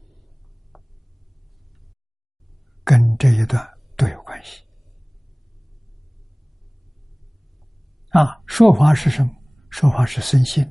跟这一段都有关系。啊，说法是什么？说法是身心，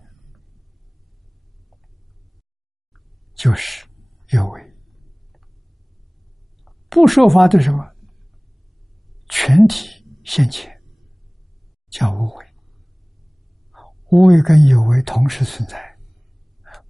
就是有为；不说法的什么？全体现前，叫无为。无为跟有为同时存在。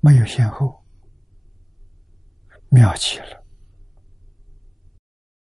没有先后，妙极了。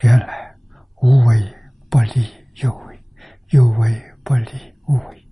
原来无为不利有为，有为不利无为，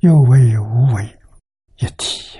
有为无为一体。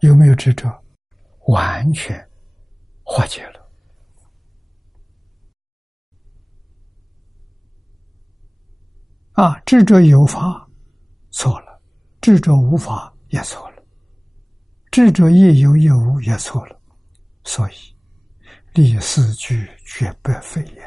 有没有执着？完全化解了。啊，执着有法。错了，智者无法也错了，智者亦有亦无也错了，所以立四句绝不废也。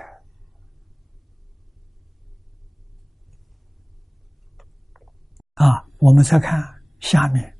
啊，我们再看下面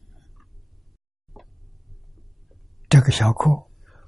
这个小课，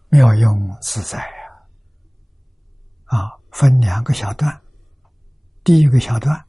妙用自在呀，啊，分两个小段，第一个小段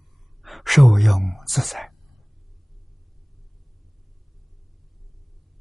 受用自在。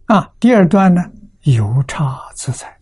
啊，第二段呢，有差自在，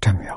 真妙。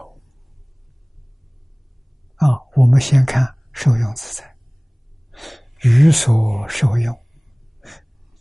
啊，我们先看受用自在，于所受用，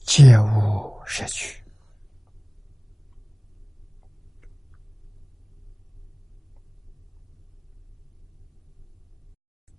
皆无失去。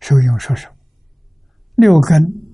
受用说什么？六根。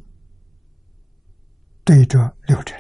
对着六尘，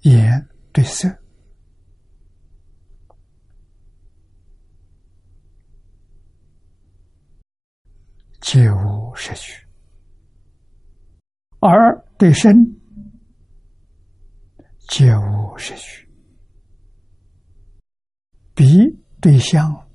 眼对色，皆无失去；耳对身，皆无失去；鼻对香，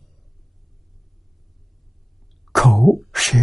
口舌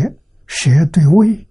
舌对味，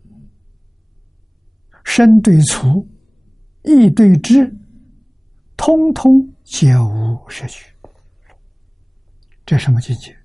身对粗，意对知，通通皆无失去。这什么境界？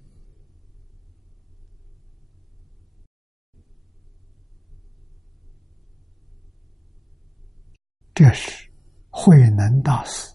这是慧能大师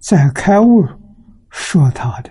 在开悟说他的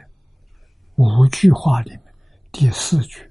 五句话里面第四句：“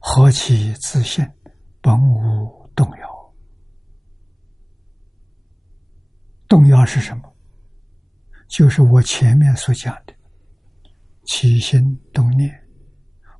何其自信，本无动摇。”动摇是什么？就是我前面所讲的起心动念、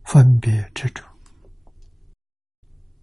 分别之主。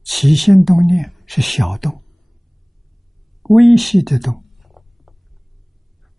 起心动念是小动，微细的动；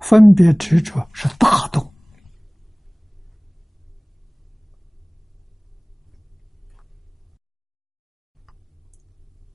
分别执着是大动，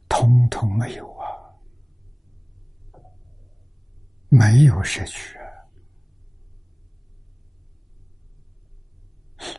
通通没有啊，没有失去，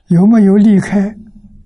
有没有离开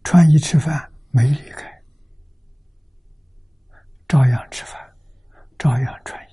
穿衣吃饭？没离开。照样吃饭，照样穿衣，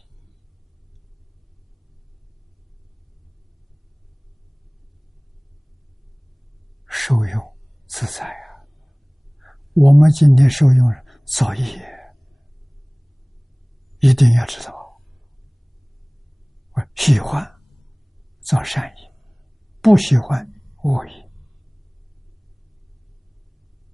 受用自在啊！我们今天受用造业，一定要知道：我喜欢造善业，不喜欢恶业。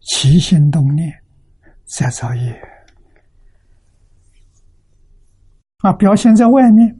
起心动念在造业啊，表现在外面，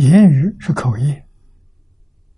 言语是口业，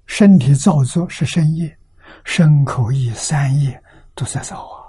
身体造作是身业，身口意三业都在造啊！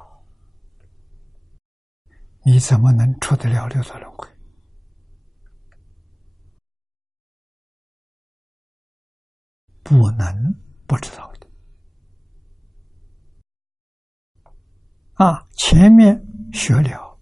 你怎么能出得了六道轮回？不能不知道的。啊，前面学了，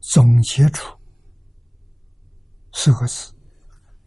总结出四个字：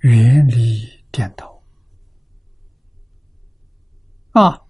远离颠倒。啊，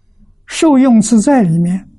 受用自在里面，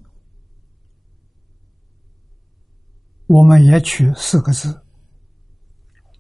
我们也取四个字：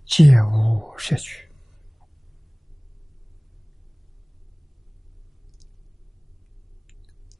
借无摄取。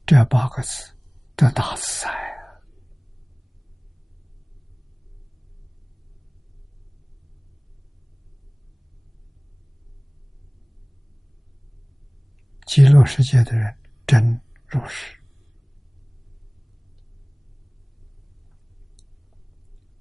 这八个字。的大自在啊！极乐世界的人真如实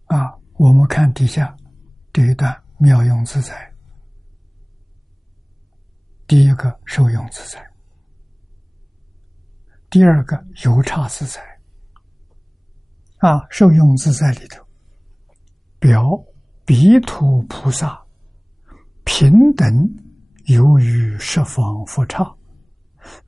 啊！我们看底下这一段妙用自在，第一个受用自在。第二个有差自在，啊，受用自在里头，表彼土菩萨平等由于十方佛刹，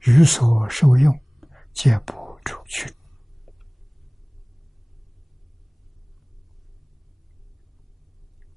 于所受用皆不出去。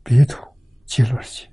彼土极乐世界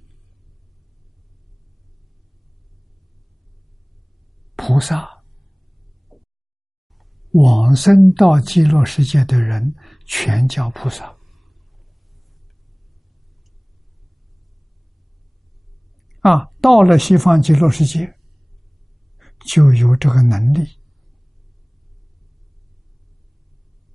菩萨。往生到极乐世界的人，全叫菩萨啊！到了西方极乐世界，就有这个能力。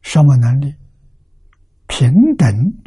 什么能力？平等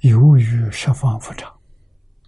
由于十方佛刹，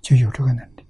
就有这个能力。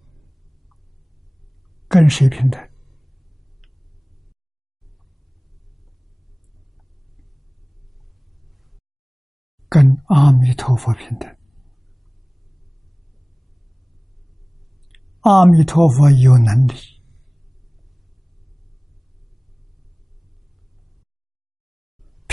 跟谁平等？跟阿弥陀佛平等，阿弥陀佛有能力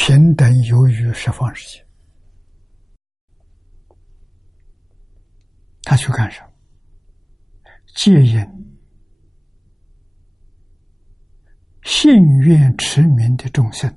平等由于十方世界，他去干什么？戒烟信愿持名的众生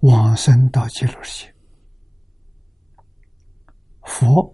往生到极乐世界。佛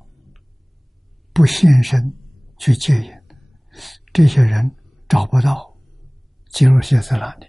不现身去戒烟，这些人找不到极乐世界在哪里，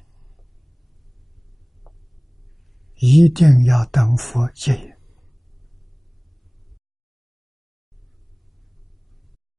一定要等佛接引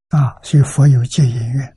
啊！所以佛有接引愿。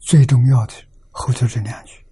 最重要的后头这两句：“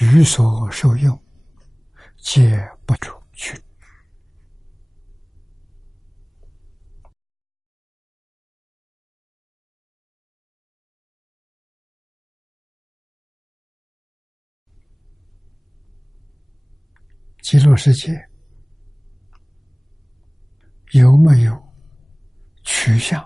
予所受用，皆不出去。”极乐世界有没有取向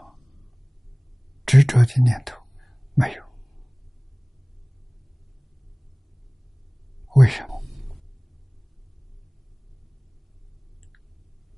执着的念头？没有。为什么？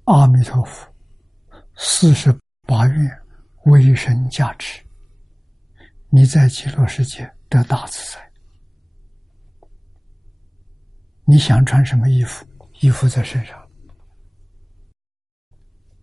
阿弥陀佛，四十八愿为神加持，你在极乐世界得大自在。你想穿什么衣服，衣服在身上，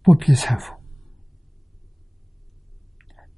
不必财富。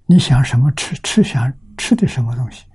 你想什么吃，吃想吃的什么东西，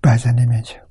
摆在你面前。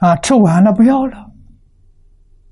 啊，吃完了不要了，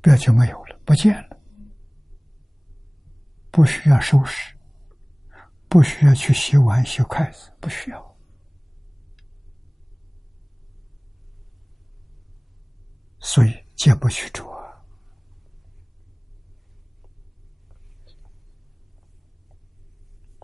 不要就没有了，不见了，不需要收拾，不需要去洗碗、洗筷子，不需要。所以戒不去着，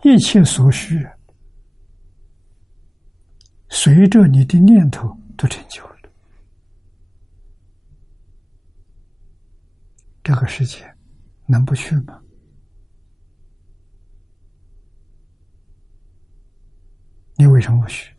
一切所需，随着你的念头都成就了。这个世界能不去吗？你为什么不去？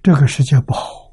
这个世界不好，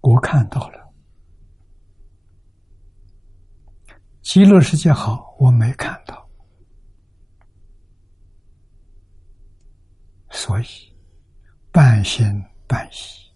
我看到了；极乐世界好，我没看到，所以。半信半疑，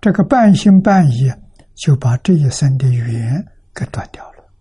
这个半信半疑就把这一生的缘给断掉了，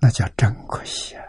那叫真可惜啊！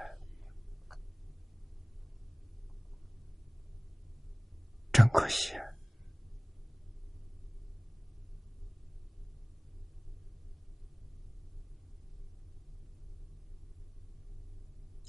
真可惜。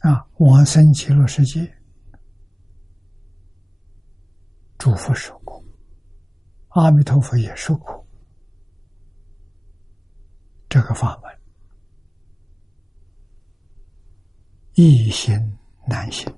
啊！啊往生极乐世界，诸佛受苦，阿弥陀佛也受苦。这个法门易行难行，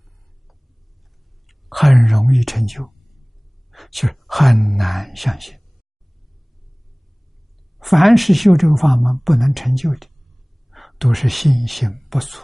很容易成就，就是很难相信。凡是修这个法门不能成就的，都是信心不足。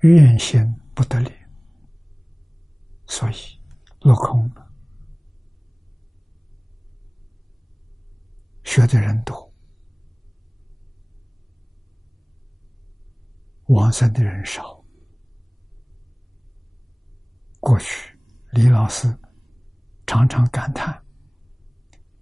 愿心不得力，所以落空了。学的人多，往生的人少。过去李老师常常感叹：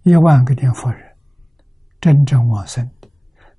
一万个念佛人，真正往生的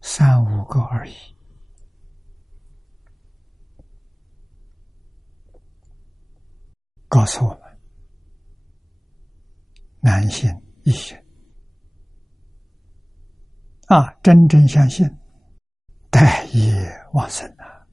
三五个而已。告诉我们：难信易信啊！真正相信，待业往生啊！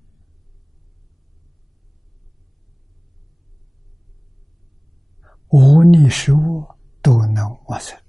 无逆食物都能往生。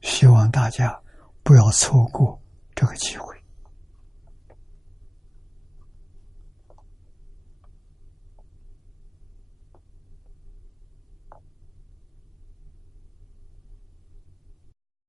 希望大家。不要错过这个机会。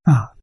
啊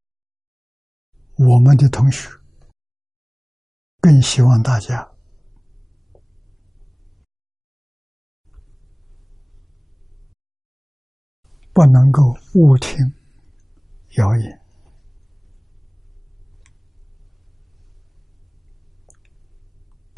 我们的同学更希望大家不能够误听谣言。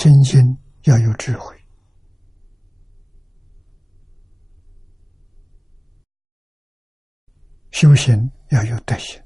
听经要有智慧，修行要有德行。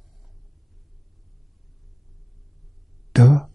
德，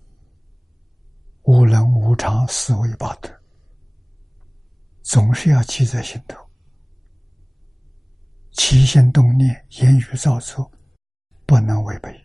无能无常，思维八德，总是要记在心头。起心动念、言语造作，不能违背。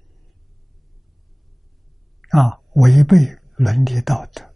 啊，违背伦理道德，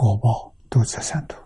果报都在三途。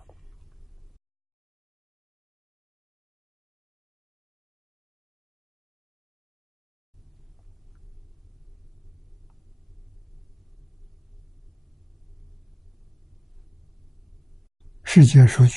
世界数据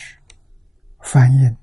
翻译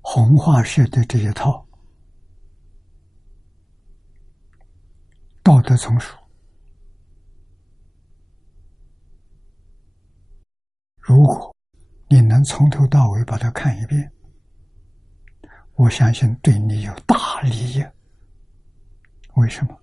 红化社的这一套道德丛书，如果你能从头到尾把它看一遍，我相信对你有大利益。为什么？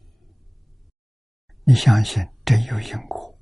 你相信真有因果，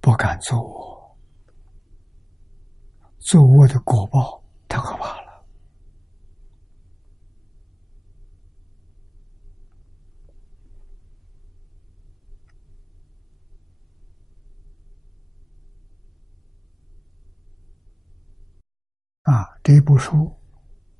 不敢做我。作恶的果报他好怕了啊！这一部书，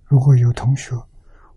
如果有同学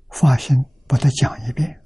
发现，把它讲一遍，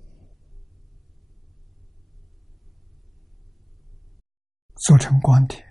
做成光碟。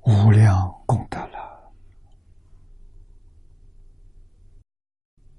无量功德了。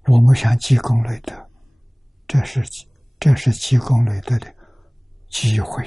我们想积功累德，这是这是积功累德的机会、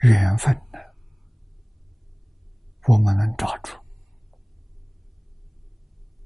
缘分呢。我们能抓住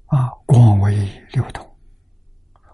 啊，广为流通，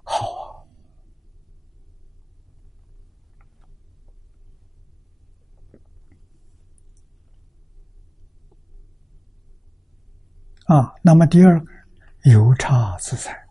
好。啊，啊那么第二个，有差自在，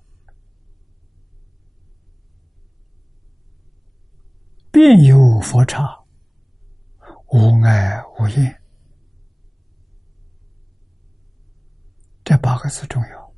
便有佛差，无碍无厌。这八个字重要，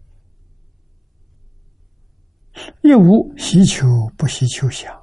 一无希求不希求想，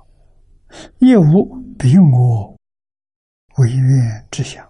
一无比我唯愿之想。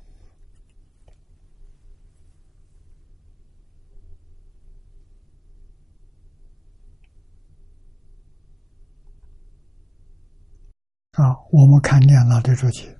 啊，我们看念老的注解，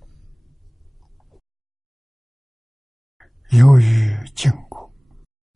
由于经过，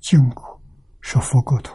净果是佛国土，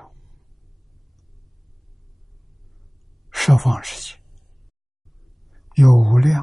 十方世界有无量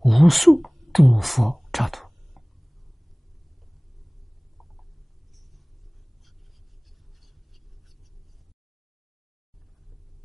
无数诸佛刹土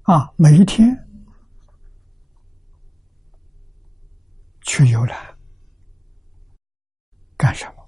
啊，每一天。去游览干什么？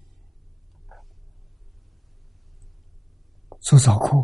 做早课，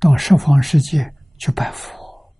到十方世界去拜佛，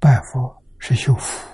拜佛是修福，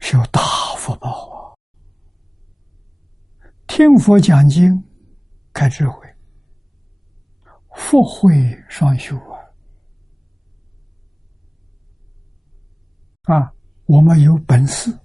修大福报啊。听佛讲经，开智慧，福慧双修啊！啊，我们有本事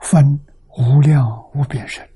分无量无边身，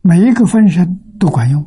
每一个分身都管用，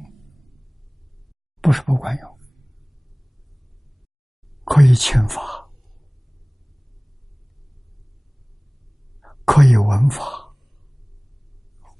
不是不管用，可以遣法。可以闻法，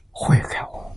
会开悟。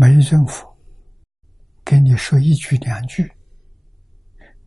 每一尊佛给你说一句两句，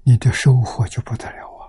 你的收获就不得了啊，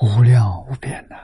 无量无边呐！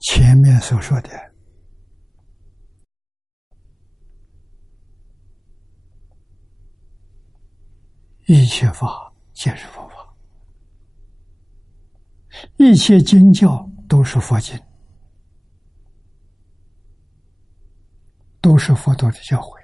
前面所说的一切法皆是佛法，一切经教都是佛经。都是佛陀的教诲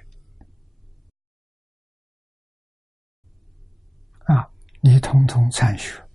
啊！你统统参学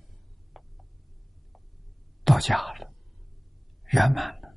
到家了，圆满了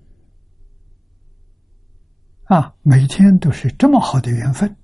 啊！每天都是这么好的缘分，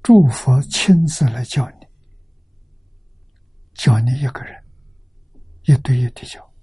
祝佛亲自来教你，教你一个人一对一的教，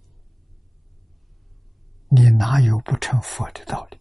你哪有不成佛的道理？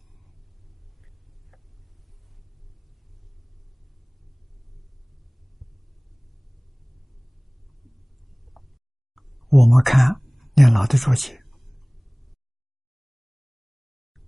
我们看念老的注解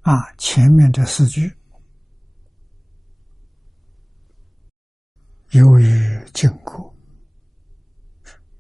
啊，前面这四句，由于经过，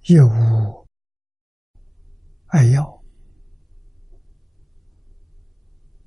业无爱要。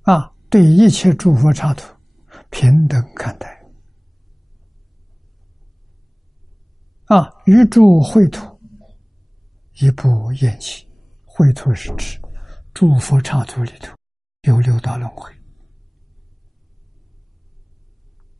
啊，对一切诸佛刹土平等看待。啊，与诸秽土。一部厌弃，秽土是指诸佛刹土里头有六道轮回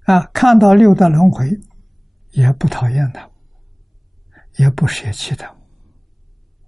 啊，看到六道轮回也不讨厌他，也不舍弃他。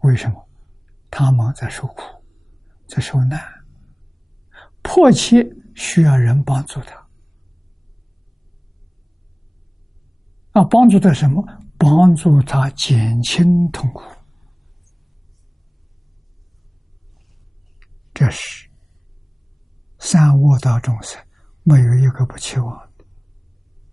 为什么？他们在受苦，在受难，迫切需要人帮助他啊！帮助他什么？帮助他减轻痛苦。这是三恶道众生没有一个不期望的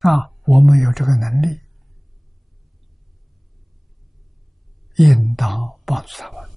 啊！我们有这个能力，应当帮助他们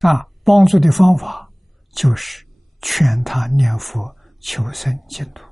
啊！帮助的方法就是劝他念佛求生净土，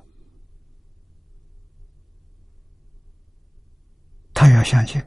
他要相信，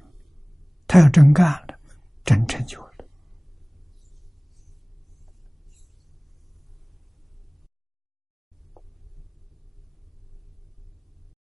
他要真干了。真成就了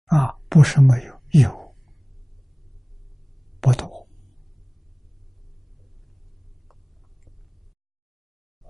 啊！不是没有，有不多。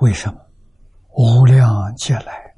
为什么？无量劫来，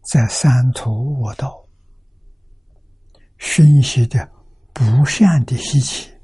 在三途我道熏习的不善的习气。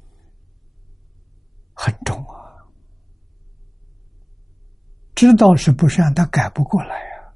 很重啊！知道是不善，他改不过来呀。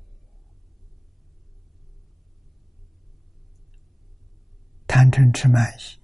贪嗔痴慢疑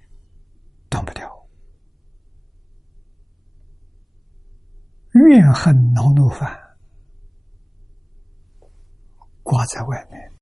断不掉，怨恨恼怒烦挂在外面，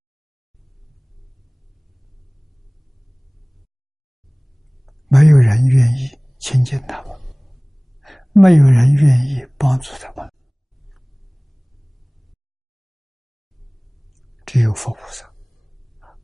没有人愿意亲近他们。没有人愿意帮助他们，只有佛菩萨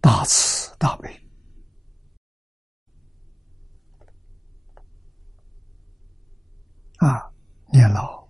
大慈大悲啊！年老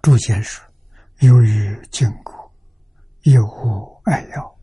诸见说，由于筋骨，有无爱要，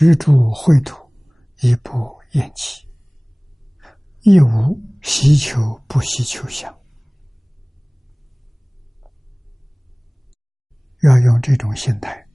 与诸秽土，一不厌弃。亦无希求不希求相，要用这种心态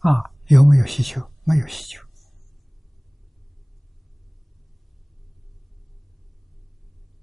啊！有没有需求？没有需求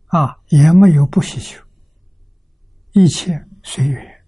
啊！也没有不需求，一切随缘，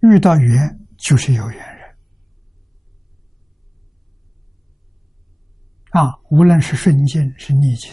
遇到缘就是有缘。啊，无论是顺境是逆境，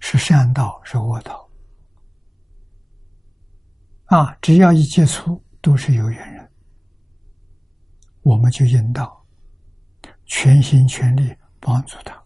是善道是恶道，啊，只要一接触，都是有缘人，我们就引导全心全力帮助他，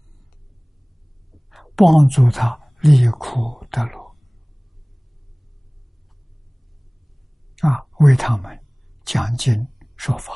帮助他离苦得乐，啊，为他们讲经说法，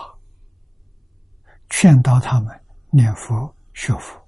劝导他们念佛学佛。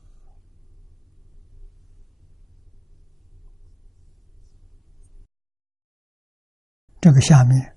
这个下面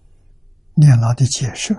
念老的解释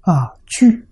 啊，据《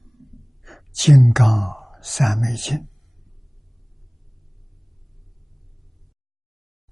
金刚三昧经》。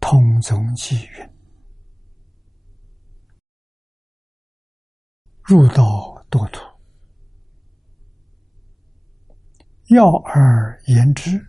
通宗记云：“入道多土，要而言之，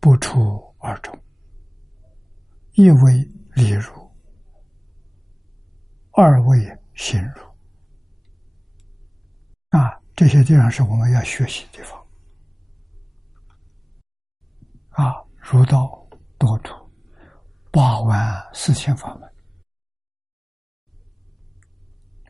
不出二中；一为理如，二为心如。啊，这些地方是我们要学习的地方。”啊，如道多土，八万四千法门，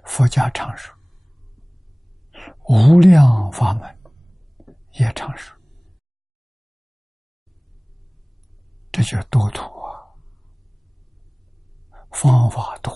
佛家常说，无量法门也常说，这叫多土啊，方法多，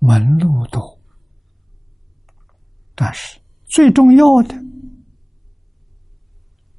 门路多，但是最重要的。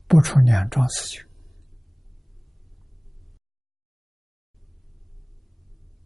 不出两桩事情，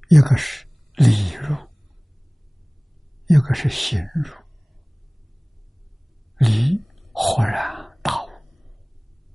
一个是理入，一个是行入。理豁然大悟，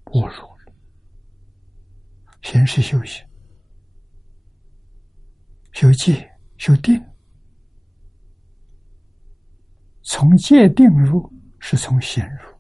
悟入了；行是修行，修戒、修定，从戒定入，是从心入。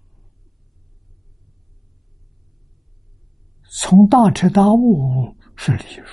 从大彻大悟是理入，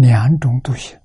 两种都行。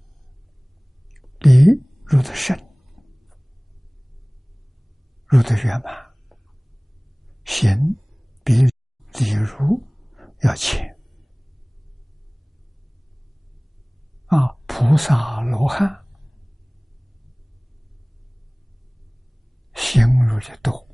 理入的深，入的圆满；行比理如要浅。啊，菩萨罗汉行入的多。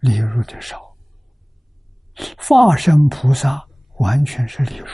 礼入的少，化身菩萨完全是理入，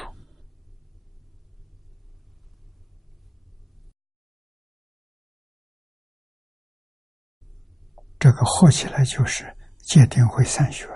这个合起来就是界定会散学。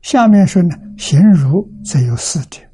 下面说呢，行如则有四点，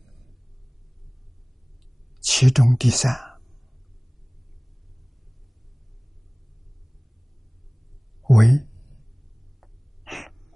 其中第三为。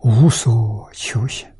无所求行，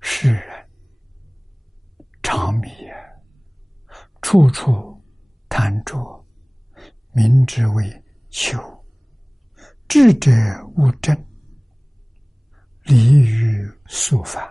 世人常迷，处处贪着，名之为求。智者无争，离于俗烦，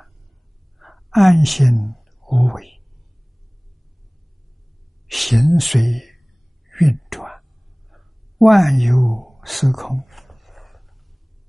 安心无为，行随运转，万有时空。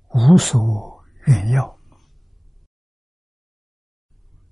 无所愿要，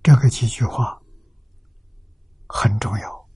这个几句话很重要。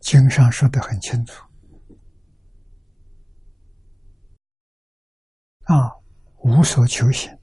经上说的很清楚啊，无所求行，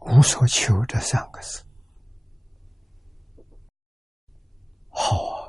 无所求这三个字，好啊。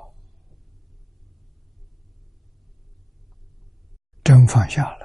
真放下了。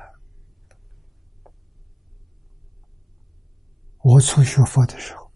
我初学佛的时候，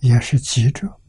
也是急着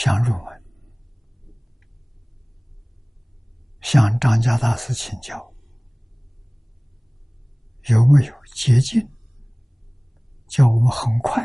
想入门，向张家大师请教，有没有捷径，叫我们很快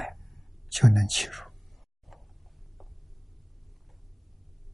就能起入？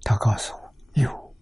他告诉我。有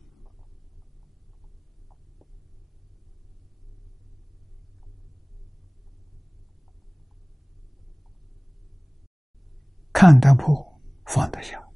看得破，放得下，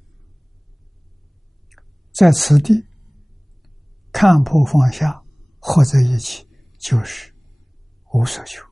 在此地看破放下，合在一起，就是无所求。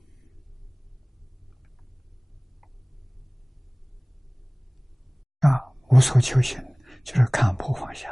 啊，无所求心就是看破放下。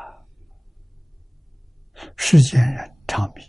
世间人常迷，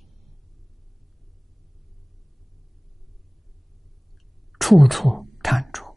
处处贪着。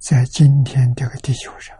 在今天这个地球上，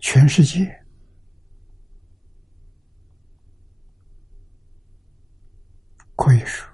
全世界可以说，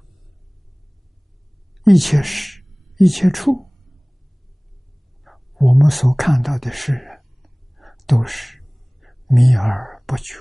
一切事、一切处。我们所看到的世人，都是迷而不觉，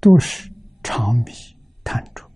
都是长迷贪着。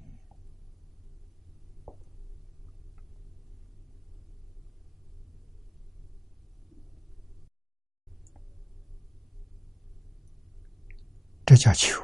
这叫求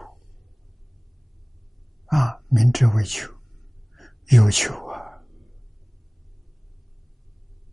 啊，明知为求，有求啊。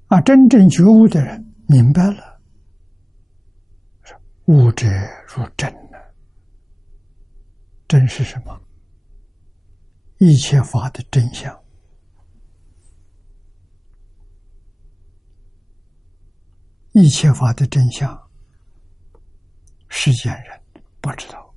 啊，真正觉悟的人明白了，悟者如真呢。真是什么？一切法的真相。一切法的真相，世间人不知道，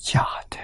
假的。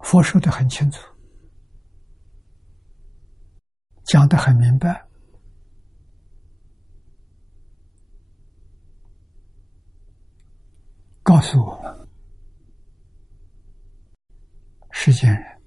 佛说的很清楚，讲的很明白，告诉我们：世间人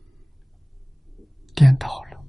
颠倒了，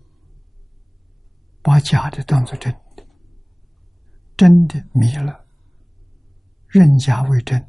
把假的当做真，真的迷了，认假为真，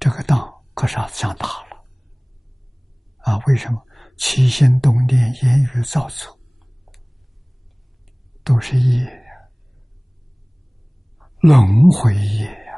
这个当可是上大了。啊，为什么起心动念、言语造作都是业呀？轮回业呀！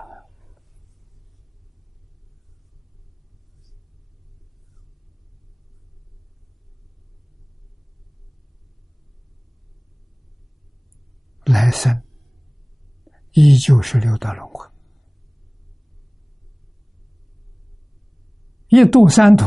来生依旧是六道轮回，一度三途。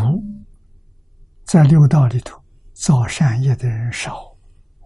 在六道里头，造善业的人少，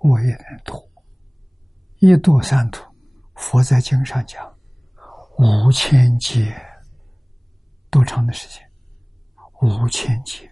恶业的人多。一度三途，佛在经上讲，五千劫，多长的时间？五千劫，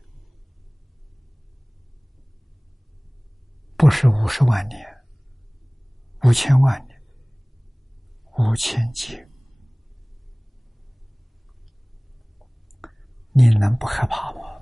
不是五十万年，五千万年，五千劫，你能不害怕吗？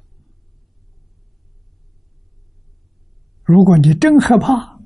如果你真害怕，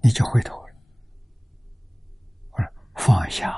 你就回头了。我说放下，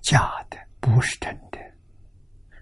假的不是真的。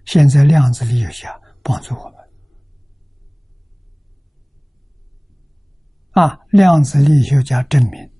现在量子力学家帮助我们啊！量子力学家证明，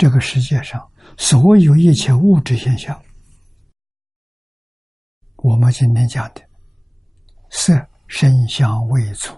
这个世界上所有一切物质现象，我们今天讲的色、声、香、味、触。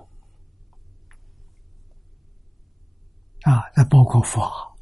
啊，那包括法，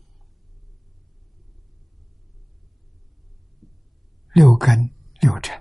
六根六尘，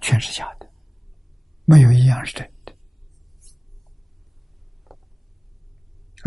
全是假的，没有一样是真的。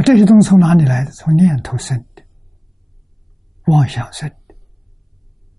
这些东西从哪里来的？从念头生，妄想生。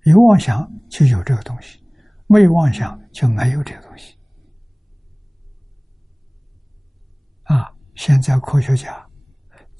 有妄想就有这个东西，没有妄想就没有这个东西。啊，现在科学家。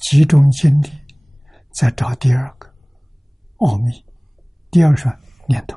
集中精力在找第二个奥秘，第二是念头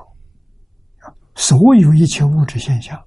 所有一切物质现象，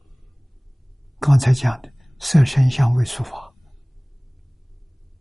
刚才讲的色声香味触法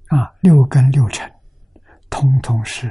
啊，六根六尘，通通是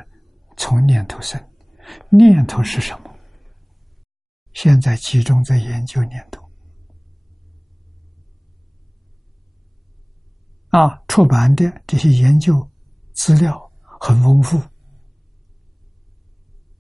从念头生。念头是什么？现在集中在研究念头啊，出版的这些研究。资料很丰富，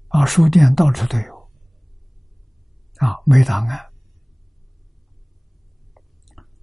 啊，书店到处都有，啊，没答案。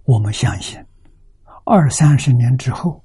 我们相信，二三十年之后，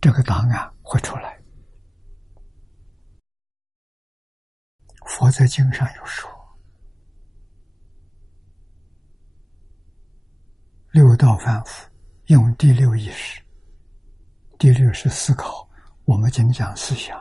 这个答案会出来。佛在经上有说：“六道凡夫用第六意识，第六是思考，我们经讲思想，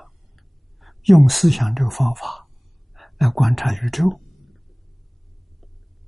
用思想这个方法来观察宇宙，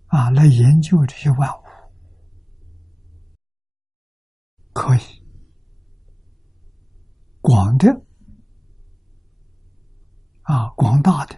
啊，来研究这些万物，可以广的。”啊，广大的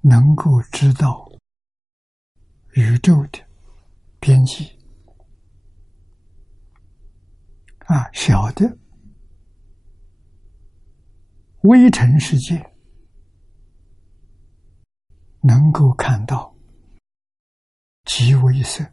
能够知道宇宙的。边际啊，小的微尘世界能够看到极微色、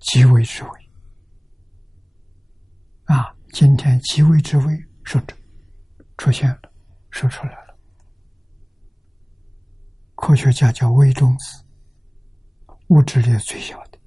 极微之微啊！今天极微之微说着出现了，说出来。科学家叫微中子。物质里最小的，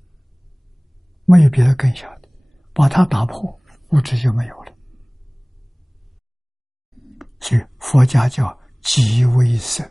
没有别的更小的，把它打破，物质就没有了。所以佛家叫极微色，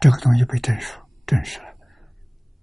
这个东西被证实，证实了，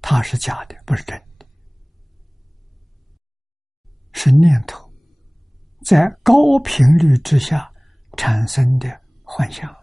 它是假的，不是真的，是念头在高频率之下。产生的幻象，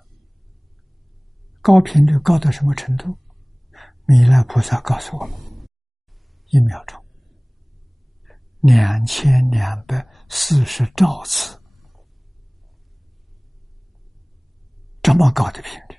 高频率高到什么程度？弥勒菩萨告诉我们：一秒钟两千两百四十兆次，这么高的频率。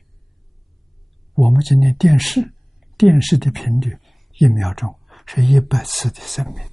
我们今天电视电视的频率一秒钟是一百次的生命，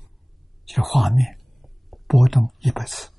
就画面波动一百次。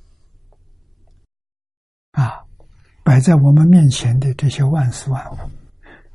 啊，摆在我们面前的这些万事万物，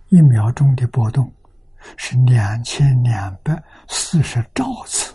一秒钟的波动是两千两百四十兆次。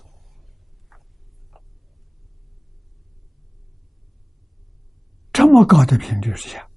这么高的频率之下，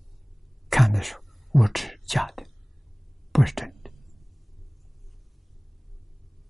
看的是物质假的，不是真的。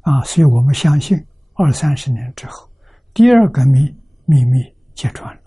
啊，所以我们相信二三十年之后，第二个秘秘密揭穿了。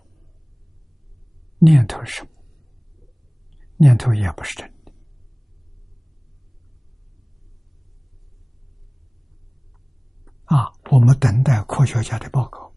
念头是什么？念头也不是真的啊！我们等待科学家的报告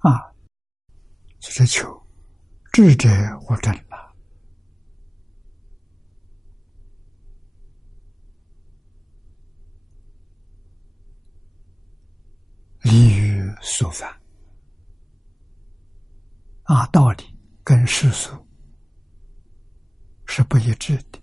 啊！是求智者无真了。理于所反啊，道理跟世俗是不一致的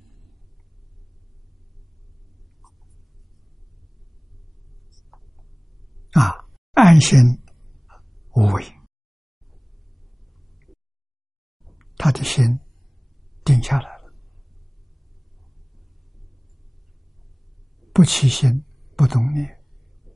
啊。安心无为，他的心定下来了，不起心，不动念，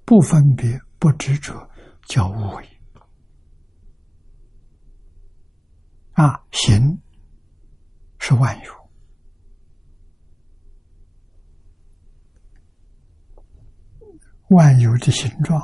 不分别。不执着叫无为。啊，行是万有，万有的形状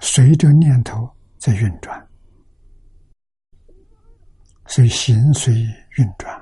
随着念头在运转，所以形随运转。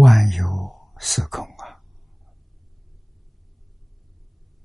万有是空啊，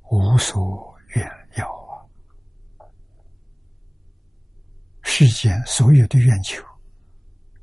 无所愿要啊。世间所有的愿求，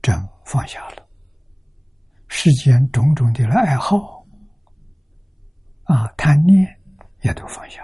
真放下了；世间种种的爱好啊、贪念，也都放下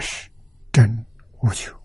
是真无求。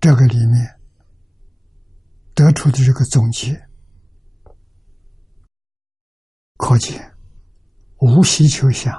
这个里面得出的这个总结可见无希求想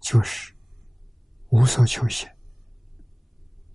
就是无所求行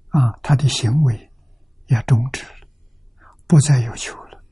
啊，他的行为也终止了，不再有求了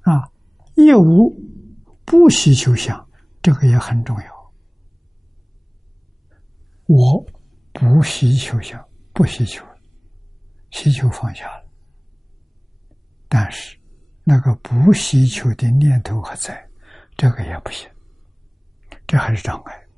啊，业无不希求想，这个也很重要。我不希求想，不希求了，希求放下了。但是那个不希求的念头还在，这个也不行，这还是障碍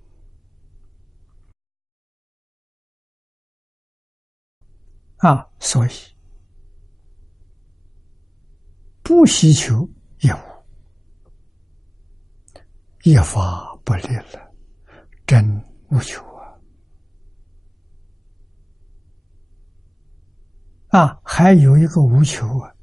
啊！所以不希求也无，一法不立了，真无求啊。啊，还有一个无求啊！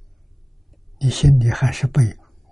你心里还是被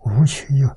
无求又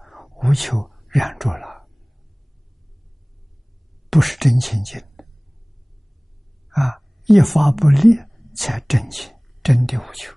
无求染住了，不是真清净。啊，一发不裂才真清，真的无求，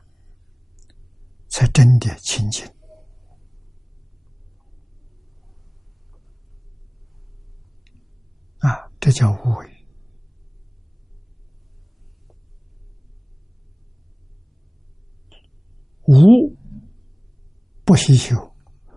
才真的清净。啊，这叫无为。无不希求，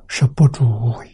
是不住无为；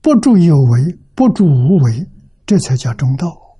不住有为，不住无为，这才叫中道，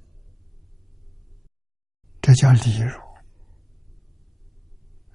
这叫理如。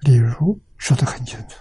理如说的很清楚：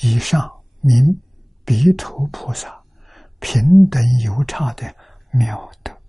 以上名彼土菩萨平等有差的妙德。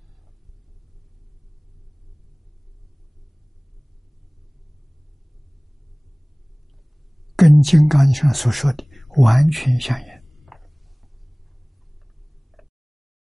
跟《金刚经》上所说的完全相应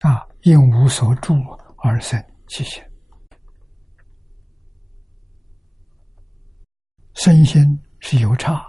啊！因无所住而生其心，身心是有差，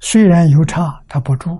虽然有差，它不住，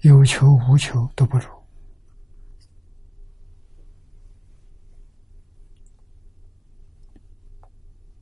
有求无求都不住。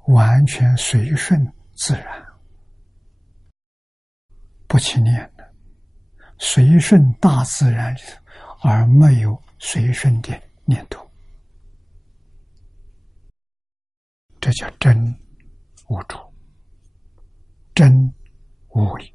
完全随顺自然，不起念的，随顺大自然而没有随顺的念头，这叫真无助，真无为。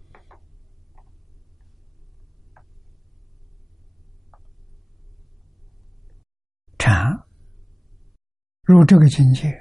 禅入这个境界。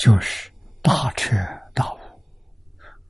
就是大彻大悟，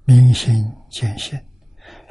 明心见性，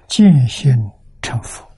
见性成佛。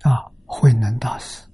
啊，慧能大师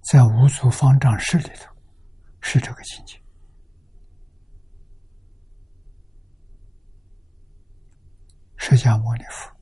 在五祖方丈室里头是这个境界。释迦牟尼佛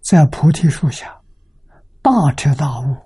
在菩提树下大彻大悟，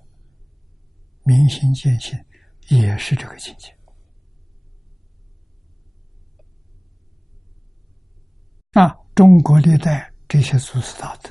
明心见性。也是这个境界啊！中国历代这些祖师大德，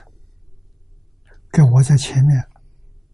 给我在前面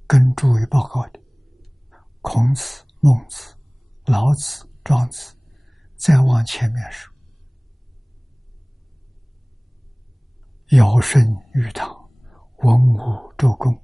跟诸位报告的，孔子、孟子、老子、庄子，再往前面说，尧舜禹汤、文武周公，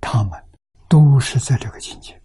他们。都是在这个境界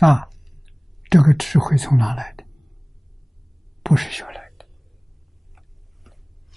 啊！这个智慧从哪来的？不是学来的，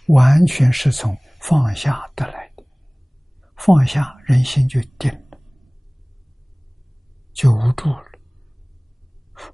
完全是从放下得来的。放下，人心就定了，就无助了。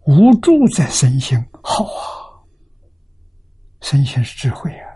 无助在身心，好啊！身心是智慧啊！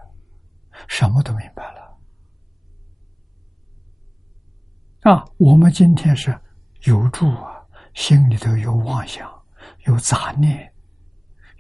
什么都明白了啊！我们今天是有住啊，心里头有妄想，有杂念，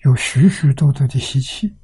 有许许多多的习气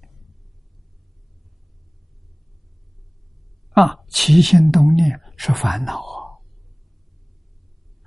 啊。起心动念是烦恼啊，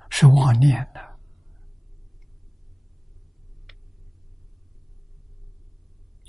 是妄念的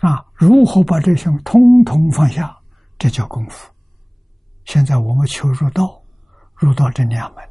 啊。如何把这些通通放下？这叫功夫。现在我们求入道，入道这两门，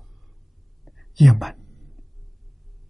一门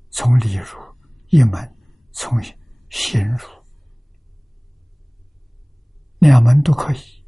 从理入，一门从心入，两门都可以。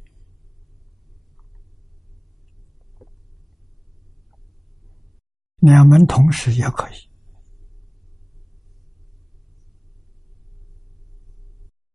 两门同时也可以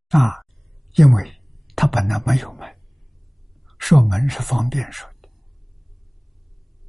啊，因为它本来没有门，说门是方便说的，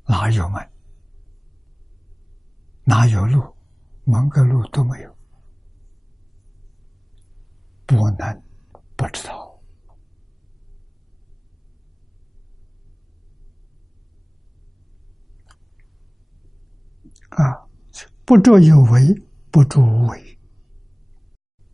哪有门？哪有路？门跟路都没有，不能不知道。啊，不着有为，不著无为，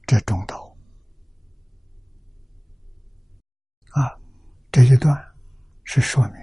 这中道。啊，这一段是说明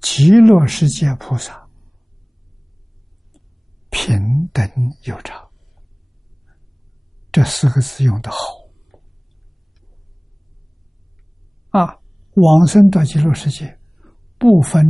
极乐世界菩萨平等有常，这四个字用的好。啊，往生到极乐世界，不分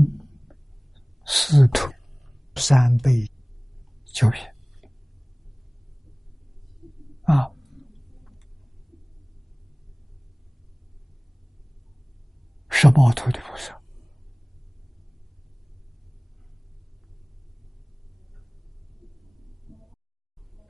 师徒。三辈九品啊！十八头的菩萨，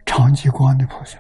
长吉光的菩萨，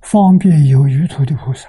方便有余土的菩萨，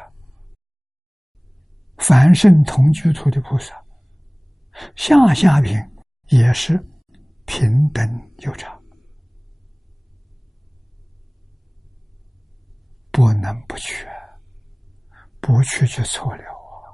凡圣同居土的菩萨。下下品也是平等有常，不能不去，不去就错了啊！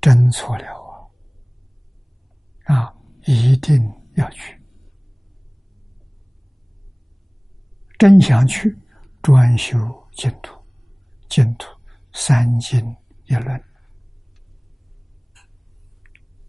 真错了啊！啊，一定要去，真想去，专修净土，净土三经。一论，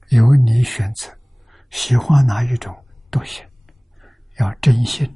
由你选择，喜欢哪一种都行。要真心，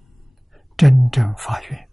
真正发愿，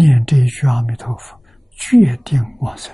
念这一句阿弥陀佛，决定往生。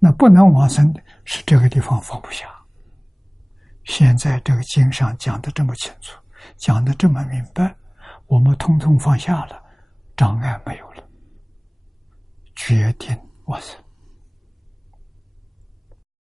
那不能往生的是这个地方放不下。现在这个经上讲的这么清楚，讲的这么明白，我们通通放下了，障碍没有了。决定我生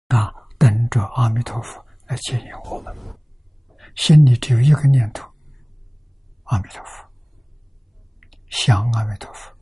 啊！等着阿弥陀佛来接引我们，心里只有一个念头：阿弥陀佛，想阿弥陀佛，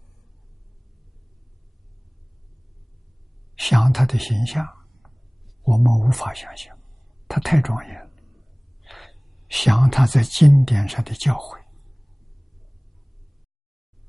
想他的形象，我们无法想象，他太庄严了。想他在经典上的教诲，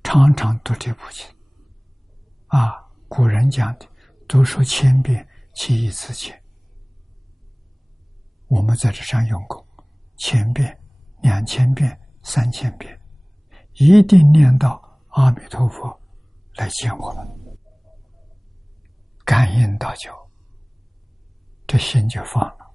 常常读这部经。啊，古人讲的“读书千遍，其义自见”。我们在这上用功，千遍、两千遍、三千遍，一定念到阿弥陀佛来见我们，感应到就，这心就放了。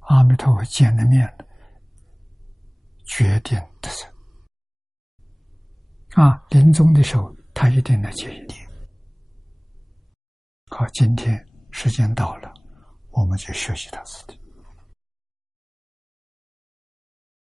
阿弥陀佛见了面了，决定的是。啊，临终的时候，他一定来接你。好，今天时间到了，我们就学习到此地。